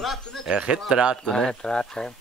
É retrato, né? retrato, é.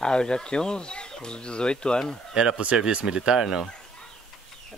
Ah, eu já tinha uns, uns 18 anos. Era pro serviço militar, não?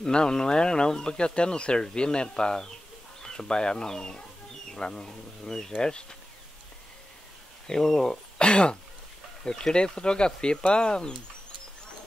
Não, não era não, porque até não servi, né, pra trabalhar no, lá no, no exército. Eu, eu tirei fotografia pra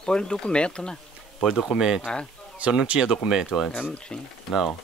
pôr no documento, né? Por documento. Ah, O senhor não tinha documento antes? eu não tinha. Não.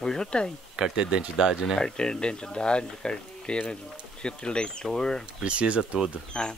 Hoje eu tenho. Carteira de identidade, né? Carteira de identidade, carteira título de eleitor. Precisa tudo. Ah,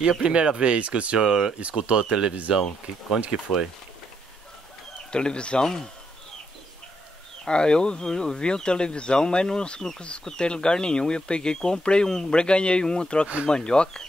E a primeira vez que o senhor escutou a televisão, que, onde que foi? televisão. Ah, eu vi- a televisão, mas não, não escutei lugar nenhum. Eu peguei, comprei um, ganhei um, troca de mandioca.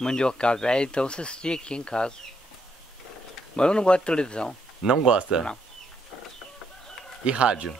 Mandioca velha, então assisti aqui em casa. Mas eu não gosto de televisão. Não gosta? Não. E rádio?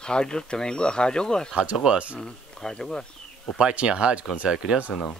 Rádio também, rádio eu gosto. Rádio eu gosto. Hum, rádio eu gosto. O pai tinha rádio quando você era criança ou não?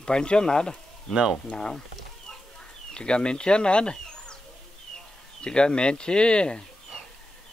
O pai não tinha nada. Não. Não. Antigamente tinha nada. Antigamente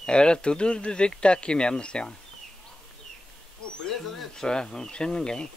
era tudo do jeito que tá aqui mesmo, assim, ó. Pobreza, né? Só, não tinha ninguém.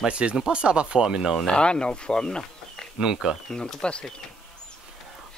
Mas vocês não passavam fome não, né? Ah, não, fome não. Nunca. Nunca passei.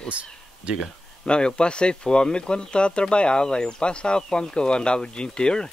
Os- Diga. Não, eu passei fome quando eu trabalhava. Eu passava fome que eu andava o dia inteiro.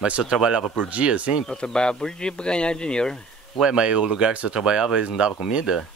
Mas o senhor trabalhava por dia, assim? Eu trabalhava por dia para ganhar dinheiro. Ué, mas o lugar que o senhor trabalhava, eles não davam comida?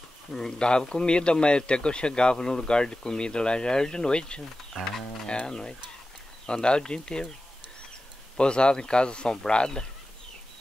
Dava comida, mas até que eu chegava no lugar de comida lá já era de noite. Né? Ah. É, à noite. Andava o dia inteiro. Pousava em casa assombrada.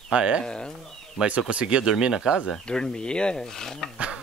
Ah, é? É, Mas o senhor conseguia dormir na casa? dormia. né?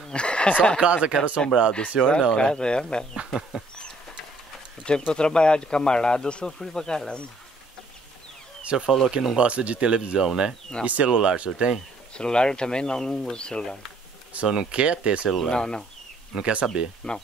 Só a casa que era assombrada, o senhor Só não, né? casa, é, né? O tempo que eu trabalhava de camarada, eu sofri pra caramba. O senhor falou que não gosta de televisão, né? Não. E celular, o senhor tem? Celular eu também não, não uso celular. O senhor não quer ter celular? Não, não, Não quer saber? não.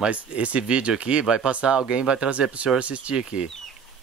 Mas esse vídeo aqui vai passar, alguém vai trazer pro senhor assistir aqui.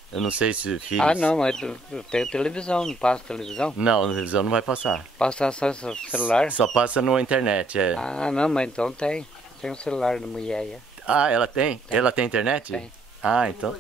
Eu não sei se filhos... Ah, não, mas eu, tenho televisão, não passo televisão. Não, na televisão não vai passar. Passar só celular. Só passa na internet, é. Ah, não, mas então tem. Tem um celular da mulher aí. Ah, ela tem? Ela tem internet? Tem. Ah, então...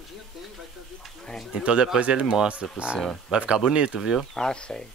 Tem. Então depois ele mostra pro Ah. senhor. Vai ficar bonito, viu? Ah, sei.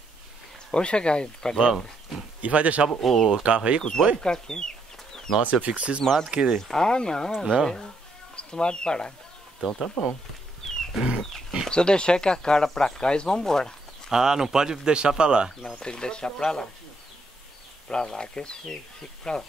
Vou chegar aí pra dentro. Vamos. E vai deixar o carro aí com os Vou ficar aqui. Nossa, eu fico cismado que... Ah, não. Não? eu Acostumado a parar. Então tá bom. Se eu deixar com a cara pra cá, eles vão embora. Ah, não pode deixar pra lá. Não, tem que deixar pra lá. Pra lá que eles fi- fiquem pra lá.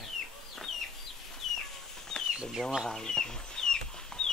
Beber uma água. aqui.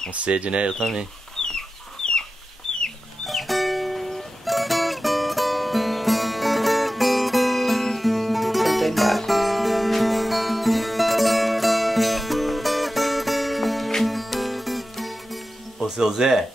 Com sede, né? Eu também. Ô seu Zé,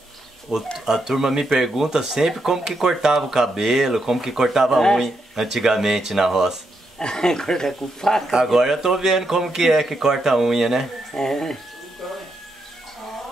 o- a turma me pergunta sempre como que cortava o cabelo, como que cortava a É? unha antigamente na roça. Cortar com faca. Agora eu tô vendo como que é que corta a unha, né? É.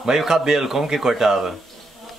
Mas e o cabelo, como que cortava?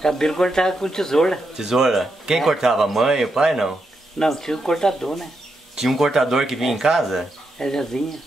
Cabelo cortava com tesoura. Tesoura? Quem É. cortava? A mãe, o pai não? Não, tinha um cortador, né? Tinha um cortador que vinha em casa? Ela vinha.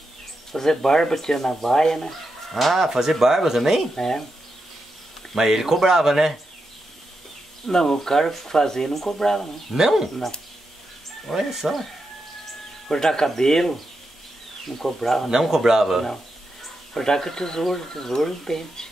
Fazer barba tinha na vaia, né? Ah, fazer barba também? É. Mas ele cobrava, né? Não, o cara que fazia não cobrava, não. Não? Não. Olha só. Cortar cabelo, não cobrava. Não cobrava? Não. Cortar com tesoura, tesoura e pente.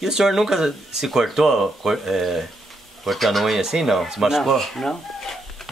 E o senhor nunca se cortou cor- é, cortando unha assim, não? Se machucou? Não, não,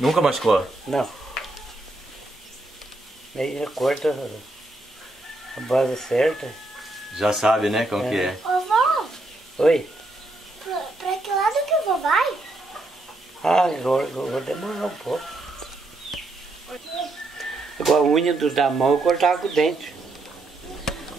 Nunca machucou? não. Aí já corta a base certa. Já sabe, né, como É. que é. Ô, vó, Oi? pra, pra que lado que eu vou vai? Ah, eu vou, eu vou demorar um pouco. Igual a unha do, da mão eu cortava com o dente.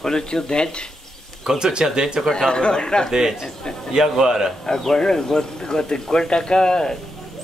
Quando eu tinha o dente, Quando eu tinha dente, eu cortava o dente. E agora? agora eu vou, vou ter que cortar com a,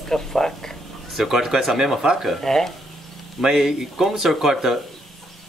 com a faca. O senhor corta com essa mesma faca? É? Mas como o senhor corta...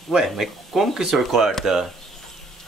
Ué, mas como que o senhor corta?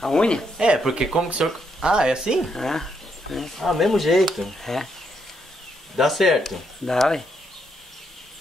A unha? É, porque como que o senhor... Ah, é assim? Ah, Ah, mesmo jeito. é. Dá certo. Dá, ué.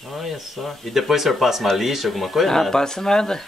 Olha só. E depois o senhor passa uma lixa, alguma coisa? Não Nada? passa nada.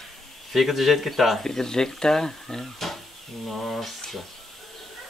Fica do jeito que tá. Fica do jeito que tá. É. Nossa.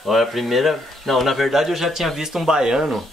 Olha, a primeira. Não, na verdade eu já tinha visto um baiano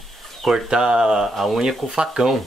cortar a unha com facão.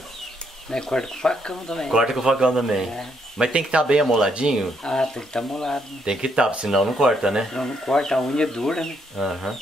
Né, corta com facão também. Corta com facão também. É. Mas tem que estar bem amoladinho? Ah, tem que estar molado. né? Tem que estar, senão não corta, né? Não, não corta, a unha é dura, né? Aham.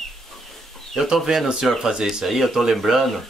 Eu tô vendo o senhor fazer isso aí, eu tô lembrando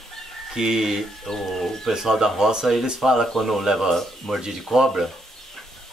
que o, o pessoal da roça, eles falam quando leva mordida de cobra,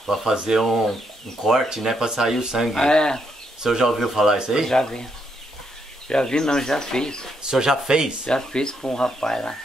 pra fazer um, um corte, né, pra sair o sangue. Ah, é, senhor já ouviu falar isso aí? já vi. Já vi, não, já fiz. O senhor já fez? Já fiz com um rapaz lá.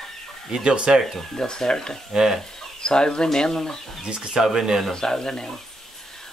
E deu certo? Deu certo. É, Sai o veneno, né? diz que sai o veneno. Sai o veneno.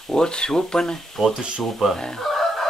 O outro chupa, né? Outro chupa. É.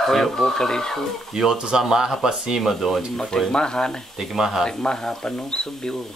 Põe a Eu- boca ali e chupa. E outros amarra pra cima de onde que Mas tem foi. que amarrar, né? Tem que amarrar. Tem que amarrar pra não subir o,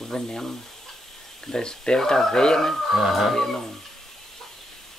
o veneno. Né? Que dá esperta a veia, né? Aham. A veia não.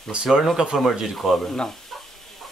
O senhor nunca foi mordido de cobra? Não.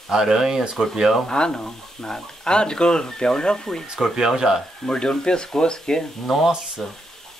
Aranha, escorpião? Ah, não, nada. Ah, de corpião já fui. Escorpião já. Mordeu no pescoço aqui. Nossa,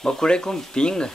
Mas curei com pinga.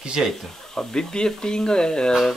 que jeito. Ó, bebia pinga. É...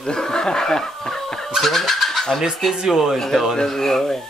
O senhor anestesiou então, né?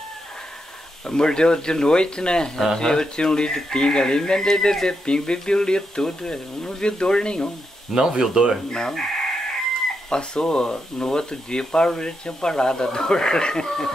Mordeu de noite, né? Eu Aham. tinha- Eu tinha um litro de pinga ali, me andei beber pinga, bebi o litro tudo. Não vi dor nenhuma. Não viu dor? Não. Passou no outro dia, parou, já tinha parado a dor.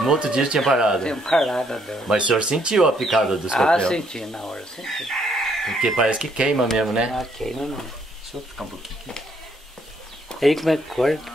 No outro dia tinha parado. tinha parado a dor. Mas o senhor sentiu a picada do ah, escorpião? senti na hora, senti. Porque parece que queima mesmo, né? Ah, queima não. Deixa eu ficar um pouquinho. Aí como é que corta?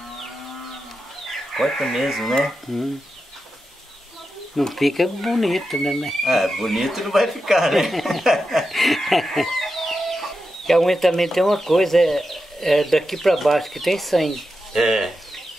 Corta mesmo, né? Hum. Não fica bonito, né? né? Ah, bonito não vai ficar, né? E a unha também tem uma coisa, é, é daqui pra baixo que tem sangue. É.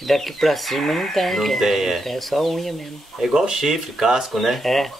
E daqui pra cima não tem. Não que tem, é. É só unha mesmo. É igual chifre, casco, né? É,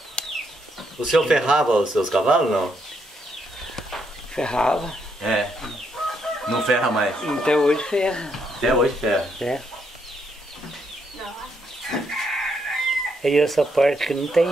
O senhor ferrava os seus cavalos, não? ferrava. É. Não ferra mais. Até hoje ferra. Até hoje ferra. É. Aí essa parte que não tem,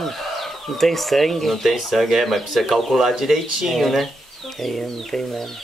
não tem sangue. Não tem sangue, é, mas precisa calcular direitinho, É. né? Aí não tem nada.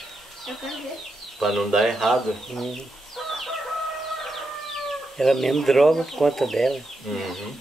Pra não dar errado. Hum. Ela mesmo droga por conta dela. Uhum.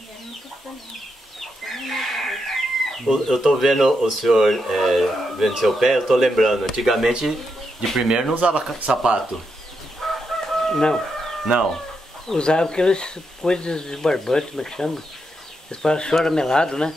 O- Eu tô vendo o senhor é, vendo seu pé, eu tô lembrando, antigamente de primeiro não usava sapato. Não, Não. usava aquelas coisas de barbante, como é que chama? Eles falam chora melado, né?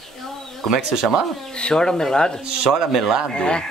Como é que você chamava? Chora melado. Chora melado? É.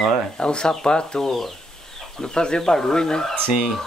Olha. É um sapato, não fazia barulho, né? Sim,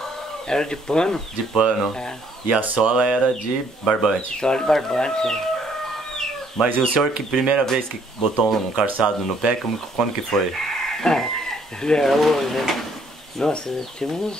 Era de pano. de pano. É. E a sola era de barbante. Chora de barbante. né? Mas e o senhor que primeira vez que botou um calçado no pé, como, quando que foi? Era o- né? Nossa, eu tinha uns,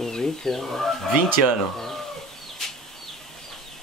uns 20 anos. né? 20 anos.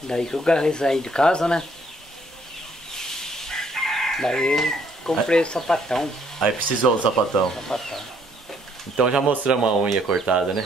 Daí que eu garrei sair de casa, né? Daí comprei o sapatão. Aí precisou o sapatão. sapatão. Então já mostramos a unha cortada, né?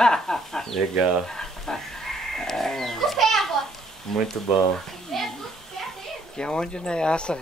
Legal. Os pés, avó. Muito bom. Que é onde, né, assa,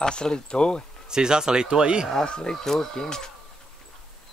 assa leitoa. Vocês assam leitão aí? Assa leitoa aqui.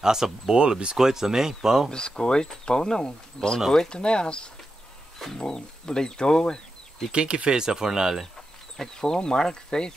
Assa bolo, biscoito também? Pão? Biscoito, pão não. Pão. Biscoito não é assa. Leitoa. E quem que fez essa fornalha? É que foi o Omar que fez.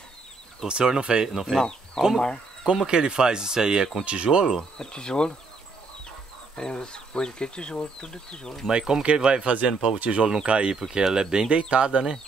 O senhor não fez? Não, fez? Não, como, Omar. Como que ele faz isso aí? É com tijolo? É tijolo. É, as coisas aqui é tijolo, tudo é tijolo. Mas como que ele vai fazendo para o tijolo não cair? Porque ela é bem deitada, né?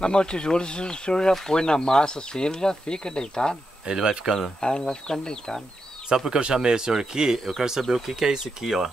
Mas o tijolo, se o senhor já põe na massa assim, ele já fica deitado. Ele vai ficando... Ah, ele vai ficando deitado. Sabe por que eu chamei o senhor aqui? Eu quero saber o que, que é isso aqui, ó.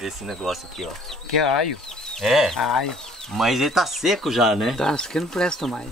Esse negócio aqui, ó. Que é aio. É, Aio. mas ele tá seco já, né? Tá, isso aqui não presta mais.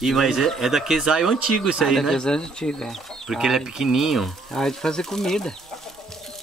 E, mas é, é daqueles aio antigo isso aí, ah, né? daqueles anos antigos, é. Porque ele é pequenininho. Aio de fazer comida.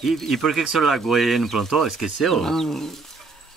E, e por que, que o senhor largou ele e não plantou? Esqueceu? Não,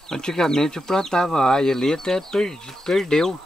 antigamente eu plantava aio ali, até perdi, perdeu.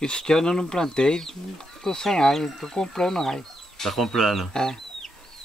Este ano eu não plantei, ficou sem aio. Tô comprando aio. Tá comprando. É.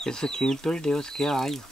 Esse aqui me perdeu, esse aqui é aio.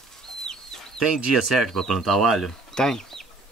Tem dia certo para plantar o alho? Tem.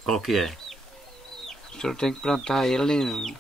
Qual que é? O senhor tem que plantar ele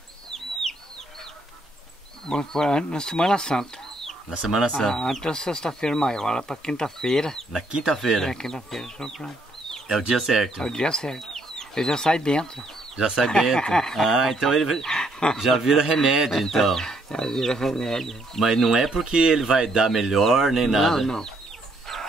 na Semana Santa. Na Semana Santa. Ah, da sexta-feira maior, lá para quinta-feira. Na quinta-feira. É, quinta-feira. É o dia certo. É o dia certo. Ele já sai dentro. Já sai dentro. Ah, então ele já vira remédio, então. Já vira remédio. Mas não é porque ele vai dar melhor nem nada. Não, não.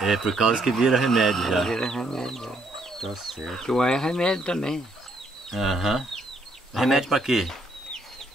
É por causa que vira remédio Já vira remédio. Tá certo. Porque o aio é remédio também. Aham. Remédio pra quê?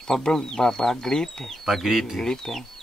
Pra gripe. Pra gripe. Gripe, é.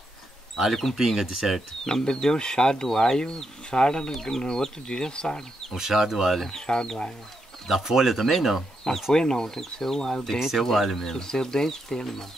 Alho com pinga, de certo. Não bebeu chá do aio, sara no, outro dia sara. O chá do alho. Chá do aio. Da folha também não? Mas foi não, tem que ser o alho. Tem que ser o dele. alho mesmo. Tem que ser o dente dele, mano.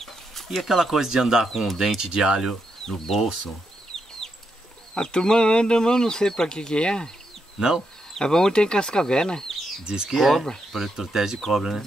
E aquela coisa de andar com o dente de alho no bolso? A turma anda, mas eu não sei pra que que é. Não? Mas vamos ter cascavé, né? Diz que Cobra. é. Protege de cobra, né?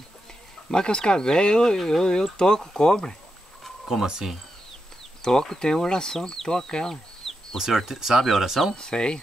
Mas cascavé eu, eu, eu toco cobra. Como assim? Toco, tem uma oração que toca ela. O senhor sabe a oração? Sei.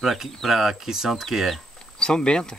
Pra que, pra que santo que é? São Bento.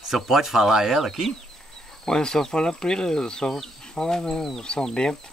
O senhor pode falar ela aqui? Olha, só falar pra ele, eu só falar né, São Bento.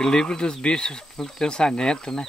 Livro dos bichos do pensamento, né?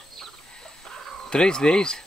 Três vezes.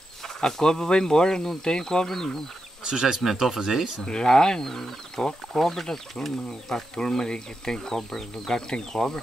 A cobra vai embora, não tem cobra nenhuma. O senhor já experimentou fazer isso? Já, eu toco cobra da turma, pra turma ali que tem cobra, lugar que tem cobra.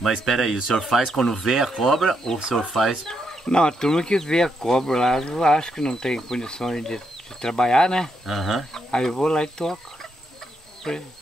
Mas espera aí, o senhor faz quando vê a cobra ou o senhor faz Não, a turma que vê a cobra lá, eu acho que não tem condições de, de trabalhar, né? Aham. Aí eu vou lá e toco.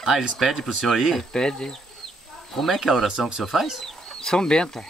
Ah, eles pedem pro senhor ir? pede Como é que é a oração que o senhor faz? São Bento.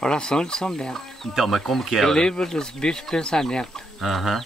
Oração de São Bento. Então, mas como que é? Eu livro dos bichos pensamento. Aham.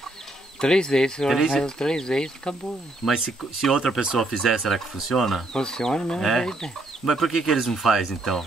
Três vezes, Três rezo três vezes, acabou. Mas se, se outra pessoa fizer, será que funciona? Funciona mesmo É? jeito. Mas por que, que eles não fazem então?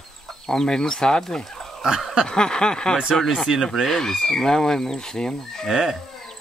Homem não sabe. Mas o senhor não ensina pra eles? Não, mas não ensina. É?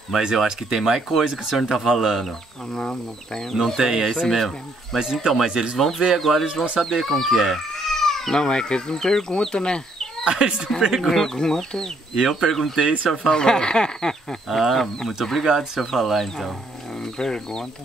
Mas eu acho que tem mais coisa que o senhor não tá falando. Não, não tem. Não só- tem, é isso mesmo. Mas então, mas eles vão ver agora, eles vão saber como que é. Não, é que eles não perguntam, né? Ah, eles não perguntam. Pergunta. E eu perguntei e o senhor falou. Ah, muito obrigado o senhor falar então. Não pergunta.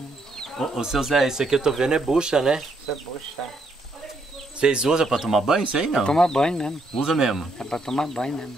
Ô, ô seu Zé, isso aqui eu tô vendo é bucha, né? Isso é bucha. Vocês usam pra tomar banho isso aí não? Tomar banho mesmo. Usa mesmo. É pra tomar banho mesmo.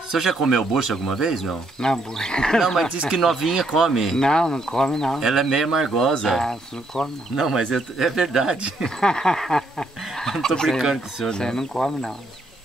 O senhor já comeu bucha alguma vez, não? Não, bucha. Não, mas diz que novinha come. Não, não come não. Ela é meio amargosa. Ah, você não come não. Não, mas eu- é verdade. Eu não tô brincando com o senhor, Você não. não come não.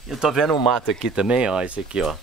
Eu tô vendo um mato aqui também, ó. Esse aqui, ó.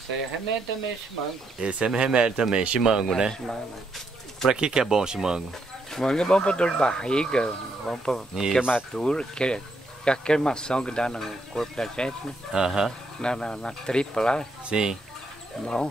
Isso aí é remédio também, chimango. Esse é remédio também, chimango, né? Chimango. Pra que que é bom chimango? Chimango é bom pra dor de barriga, bom Isso. queimadura, que, que é a queimação que dá no corpo da gente, né? Aham, Na, na, na tripa lá. sim. É bom.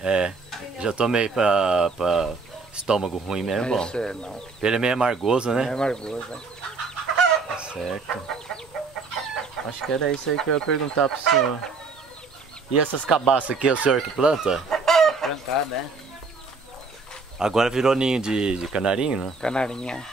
É. Já tomei pra, pra estômago ruim mesmo, é bom. Isso é bom. Ele é meio amargoso, É né? amargoso, né? Certo. Acho que era isso aí que eu ia perguntar pro senhor. E essas cabaças aqui, é o senhor que planta? Plantado, né? Agora virou ninho de, de canarinho, né? Canarinha.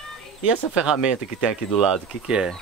E essa ferramenta que tem aqui do lado, o que que é?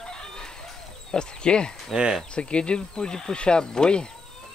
Essa aqui? É. Isso aqui é de, de puxar boi.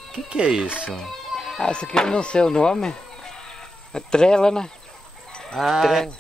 O que que é isso? Ah, isso aqui eu não sei o nome. É trela, né? Ah, Trela.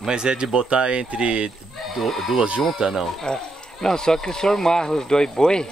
mas é de botar entre du- duas juntas, não? É. Não, só que o senhor marra os dois boi,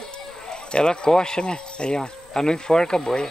ela coxa, né? Aí, ó. Ela não enforca a boia.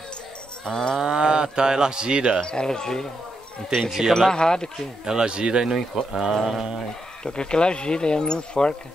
Ah, tá, ela gira. Ela gira. Entendi. Fica Ela, amarrado aqui. ela gira e não enco... Ah, Tô com aquela gira e ela não enforca.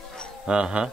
aham.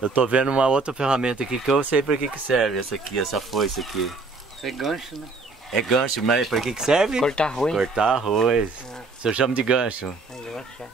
Eu tô vendo uma outra ferramenta aqui que eu sei pra que que serve essa aqui, essa foice aqui. Isso é gancho, né? É gancho, mas pra que que serve? Cortar arroz. Cortar arroz. O senhor chama de gancho. É gancho, é.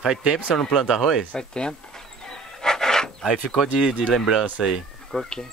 Faz tempo que o senhor não planta arroz? Faz tempo. Aí ficou de, de lembrança aí. Ficou aqui.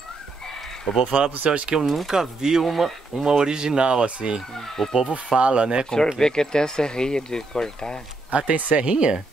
Eu vou falar pro senhor, acho que eu nunca vi uma, uma original assim. O povo fala, né? O senhor que- vê que tem a serrinha de cortar. Ah, tem serrinha?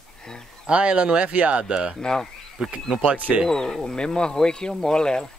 Ah, ela não é viada. Não. Porque não pode ser. O, o mesmo arroz que eu molo ela.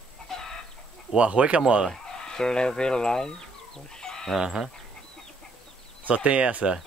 O arroz que é mola. O senhor leva ele lá e Aham. Só tem essa.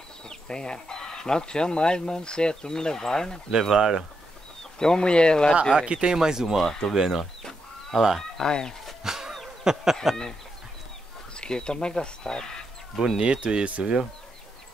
tem ela. Não tinha mais, mas não sei, a turma levaram, né? Levaram. Tem uma mulher lá de... Ah, aqui tem mais uma, ó. Tô vendo, ó. Olha lá. Ah, é. É, né? Esse aqui tá mais gastado. Bonito isso, viu?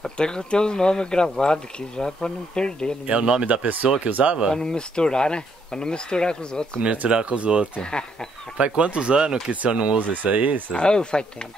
Até que eu tenho os nomes gravados aqui já pra não perder. Não É o nome da pessoa que usava? Pra não misturar, né? Pra não misturar com os outros. Como misturar com os outros. Faz quantos anos que o senhor não usa isso aí? Ah, faz tempo.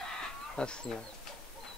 Assim, ó.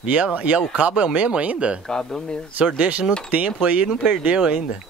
E, a- e a- o cabo é o mesmo ainda? Cabe o mesmo. O senhor deixa no tempo aí e não perdeu ainda.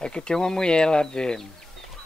É que tem uma mulher lá de.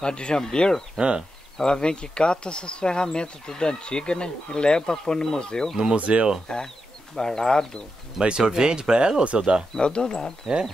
lá de Jambeiro, Ah, ela vem que cata essas ferramentas tudo antigas, né? E leva pra pôr no museu. no museu. É. Barado. Mas o senhor vende pra ela ou o senhor dá? Não dou nada. É?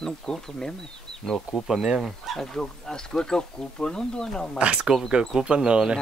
Não culpo mesmo. Não ocupa mesmo? As, eu- as coisas que eu culpo eu não dou não, mas. As coisas que ocupa não, né?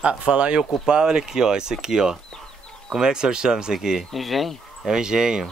Na Ah, falar em ocupar, olha aqui, ó. Esse aqui, ó. Como é que o senhor chama isso aqui? engenho. É um engenho.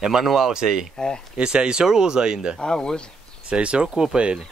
É manual esse aí. É. Esse aí o senhor usa ainda. Ah, usa. Esse aí o senhor ocupa ele.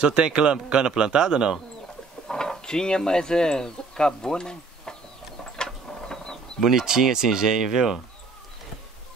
O senhor tem cana plantada ou não? Tinha, mas é. acabou, né? Bonitinho esse engenho, viu?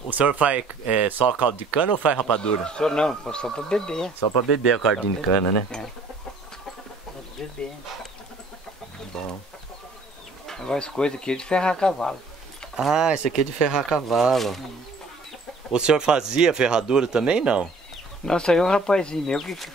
O senhor faz é, só caldo de cana ou faz rapadura? Só não, só pra beber. Só pra beber o caldinho de cana, né? Pra beber. Bom. Agora as coisas aqui é de ferrar cavalo. Ah, esse aqui é de ferrar cavalo. O senhor fazia ferradura também, não? Nossa, aí o rapazinho meu que, que,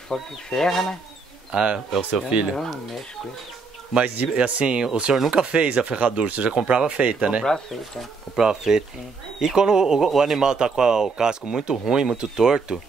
ferra, né? Ah, é o seu Eu- filho. Eu, não mexo com isso. Mas assim, o senhor nunca fez a ferradura, o senhor já comprava feita, né? Comprar feito, né? Comprava feita. Sim. E quando o, o animal tá com a- o casco muito ruim, muito torto,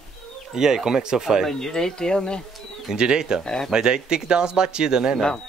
e aí, como é que o senhor Ah, faz? mas direito eu, né? Endireita? É. Mas daí tem que dar umas batidas, né? Não.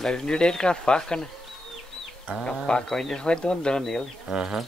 Leva direito com a faca, né? Com a Ah, faca ainda vai dondando ele. aham.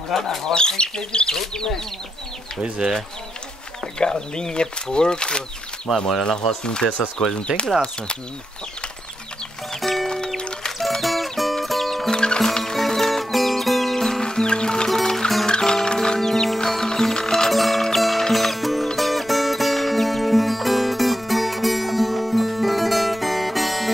Morar na roça tem que ter de tudo, né? Pois é. Galinha, porco. Mas morar na roça não tem essas coisas, não tem graça. Antigamente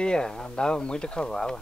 fazia, andava muito a cavalo.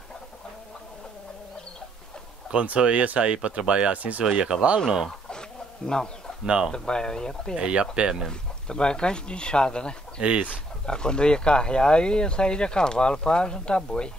Quando o senhor ia sair pra trabalhar assim, o senhor ia a cavalo não? Não, Não. trabalhava ia a pé. É ia a pé mesmo. Trabalhava com de enxada, né? É isso. Aí quando eu ia carrear, eu ia sair de a cavalo para juntar boi.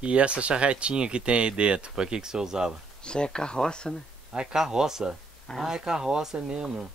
E essa charretinha que tem aí dentro, pra que que você usava? Isso é carroça, né? Ah, é carroça. É. Ah, é carroça mesmo.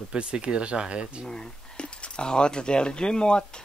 Eu pensei que era charrete. Não é. A roda dela é de moto.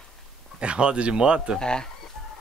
É roda de moto? É.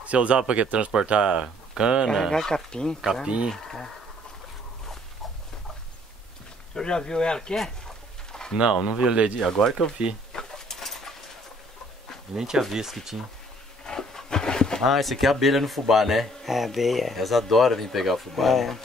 Você usava pra quê? Transportar cana, Carregar capim. cana. capim? O senhor já viu ela aqui? Não, não vi. Agora que eu vi. Nem tinha visto que tinha. Ah, esse aqui é abelha no fubá, né? É, veia. Elas adoram vir pegar o fubá. É. né?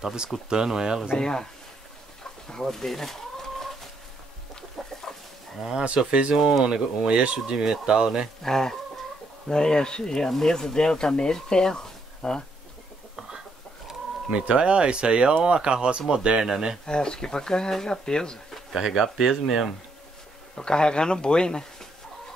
Tava escutando elas. Aí, Né? ó. A rodeira. Ah, o senhor fez um, um eixo de metal, né? É. A, mesa dela também é de ferro. Então é, isso aí é uma carroça moderna, né? É, isso aqui é pra carregar peso. Carregar peso mesmo. Tô carregando boi, né?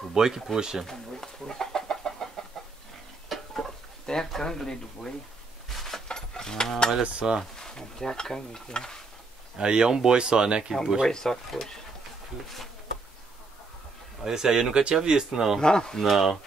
O boi que puxa. Tem a canga ali do boi. Ah, olha só. Tem a canga aqui. Aí é um boi só, né? Que É um puxa. boi só que puxa. Esse aí eu nunca tinha visto, não. Não? Não.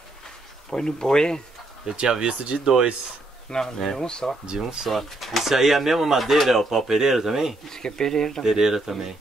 Põe no boi. Eu tinha visto de dois, Não, É. é um só. de um só. Isso aí é a mesma madeira, é o pau pereira também? Isso aqui é pereira também. Pereira também.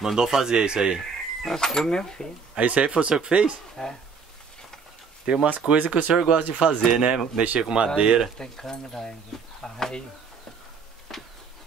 Mandou fazer isso aí. Nossa, que é o meu filho. Aí isso aí foi o senhor que fez? É. Tem umas coisas que o senhor gosta de fazer, né? Mexer com madeira. Ah, Tem canga da arraio.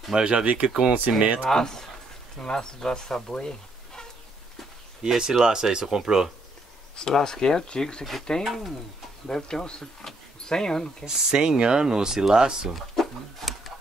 Mas eu já vi que com cimento. Tem laço. Tem laço do açaboi. E esse laço aí, o senhor comprou? Esse laço aqui é antigo. Isso aqui tem. Deve ter uns 100 anos. Que 100 anos esse laço?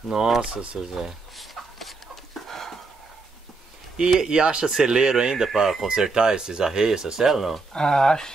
Nossa, seu Zé. E, e acha celeiro ainda pra consertar esses arreios, essas celas, não? Ah, acho.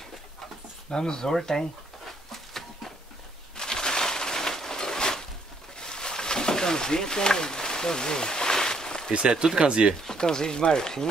Lá no Zor tem. Cãozinho tem. Cãozinho. Isso é tudo canzia. Cãozinho de marfim.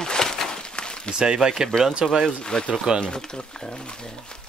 Isso aí vai quebrando, o senhor vai, vai trocando. Tô trocando. É.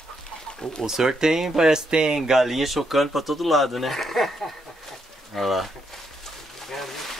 O, o senhor tem, parece que tem galinha chocando pra todo lado, né? Olha lá.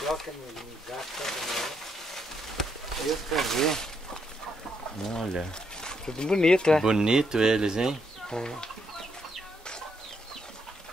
Troca no também. Isso pra ver. Olha. Tudo bonito, é? Bonito eles, hein? É.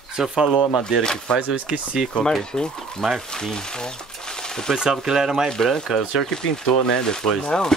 O senhor falou a madeira que faz, eu esqueci qual que é. Marfim. Marfim. É. Eu pensava que ela era mais branca. O senhor que pintou, né, depois. Não,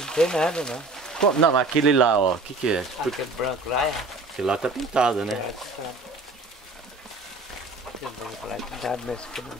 não tem nada, não. Pô, Não, mas aquele lá, ó. O que que é? Aquele branco lá é. Aquele lá tá pintado, né? Aquele branco lá é pintado, mas que não.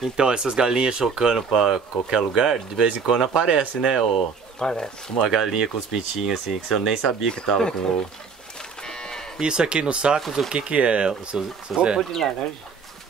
Então, essas galinhas chocando pra qualquer lugar, de vez em quando aparece, né? Ó, Parece. uma galinha com os pintinhos assim, que você nem sabia que tava com ovo. Isso aqui no saco, o que que é, o seu, seu? Polpa de laranja.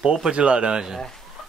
Polpa de laranja. É.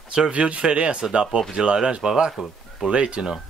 O senhor viu diferença da polpa de laranja pra vaca? Pro leite, não?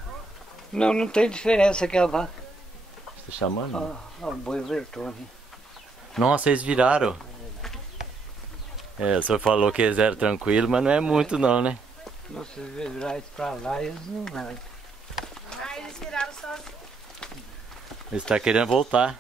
Não, não tem diferença que a vaca. Você tá chamando? Ó, ó, o boi vertou, né? Nossa, eles viraram. É, o senhor falou que eles eram tranquilos, mas não é muito não, né? Você virar isso pra lá, eles não vai. Ah, eles viraram sozinhos. Ele está querendo voltar.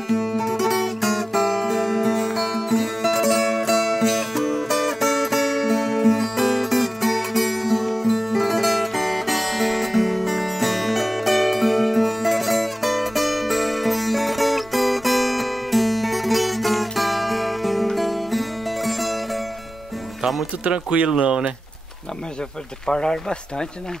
Muito tranquilo não, né? Não, mas eu pararam bastante, né?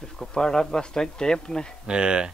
Ele ficou parado bastante tempo, né? É.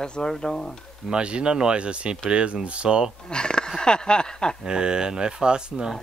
Às horas dão uma... Imagina nós assim, presos no sol. é, não é fácil não.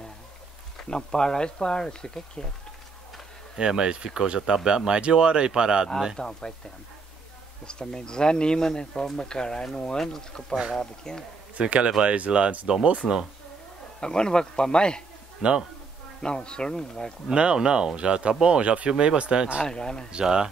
Não parar, eles param, fica quieto. É, mas ficou, já tá mais de hora aí parado, ah, né? Ah, então, vai tendo. Isso também desanima, né? Mas caralho, não anda, fica parado aqui. Né? Você não quer levar eles lá antes do almoço, não? Agora não vai ocupar mais? Não. Não, o senhor não vai ocupar. Não, não, já tá bom, já filmei bastante. Ah, já, né? Já.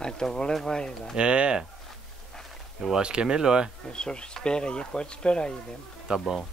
Ah, então eu vou levar ele lá. É. Eu acho que é melhor. O senhor espera aí, pode esperar aí mesmo. Tá bom.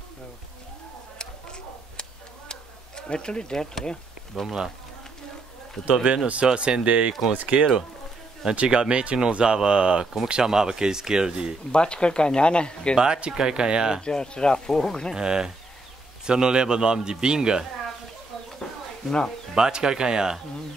Mete ali dentro, né? Vamos lá. Eu tô vendo o senhor acender aí com isqueiro. Antigamente não usava. Como que chamava aquele isqueiro de. Bate carcanhar, né? Bate carcanhar. Tirar fogo, né? É. Senhor não lembra o nome de binga? Não. Bate carcanhar. Hum.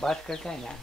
Bate carcanhar.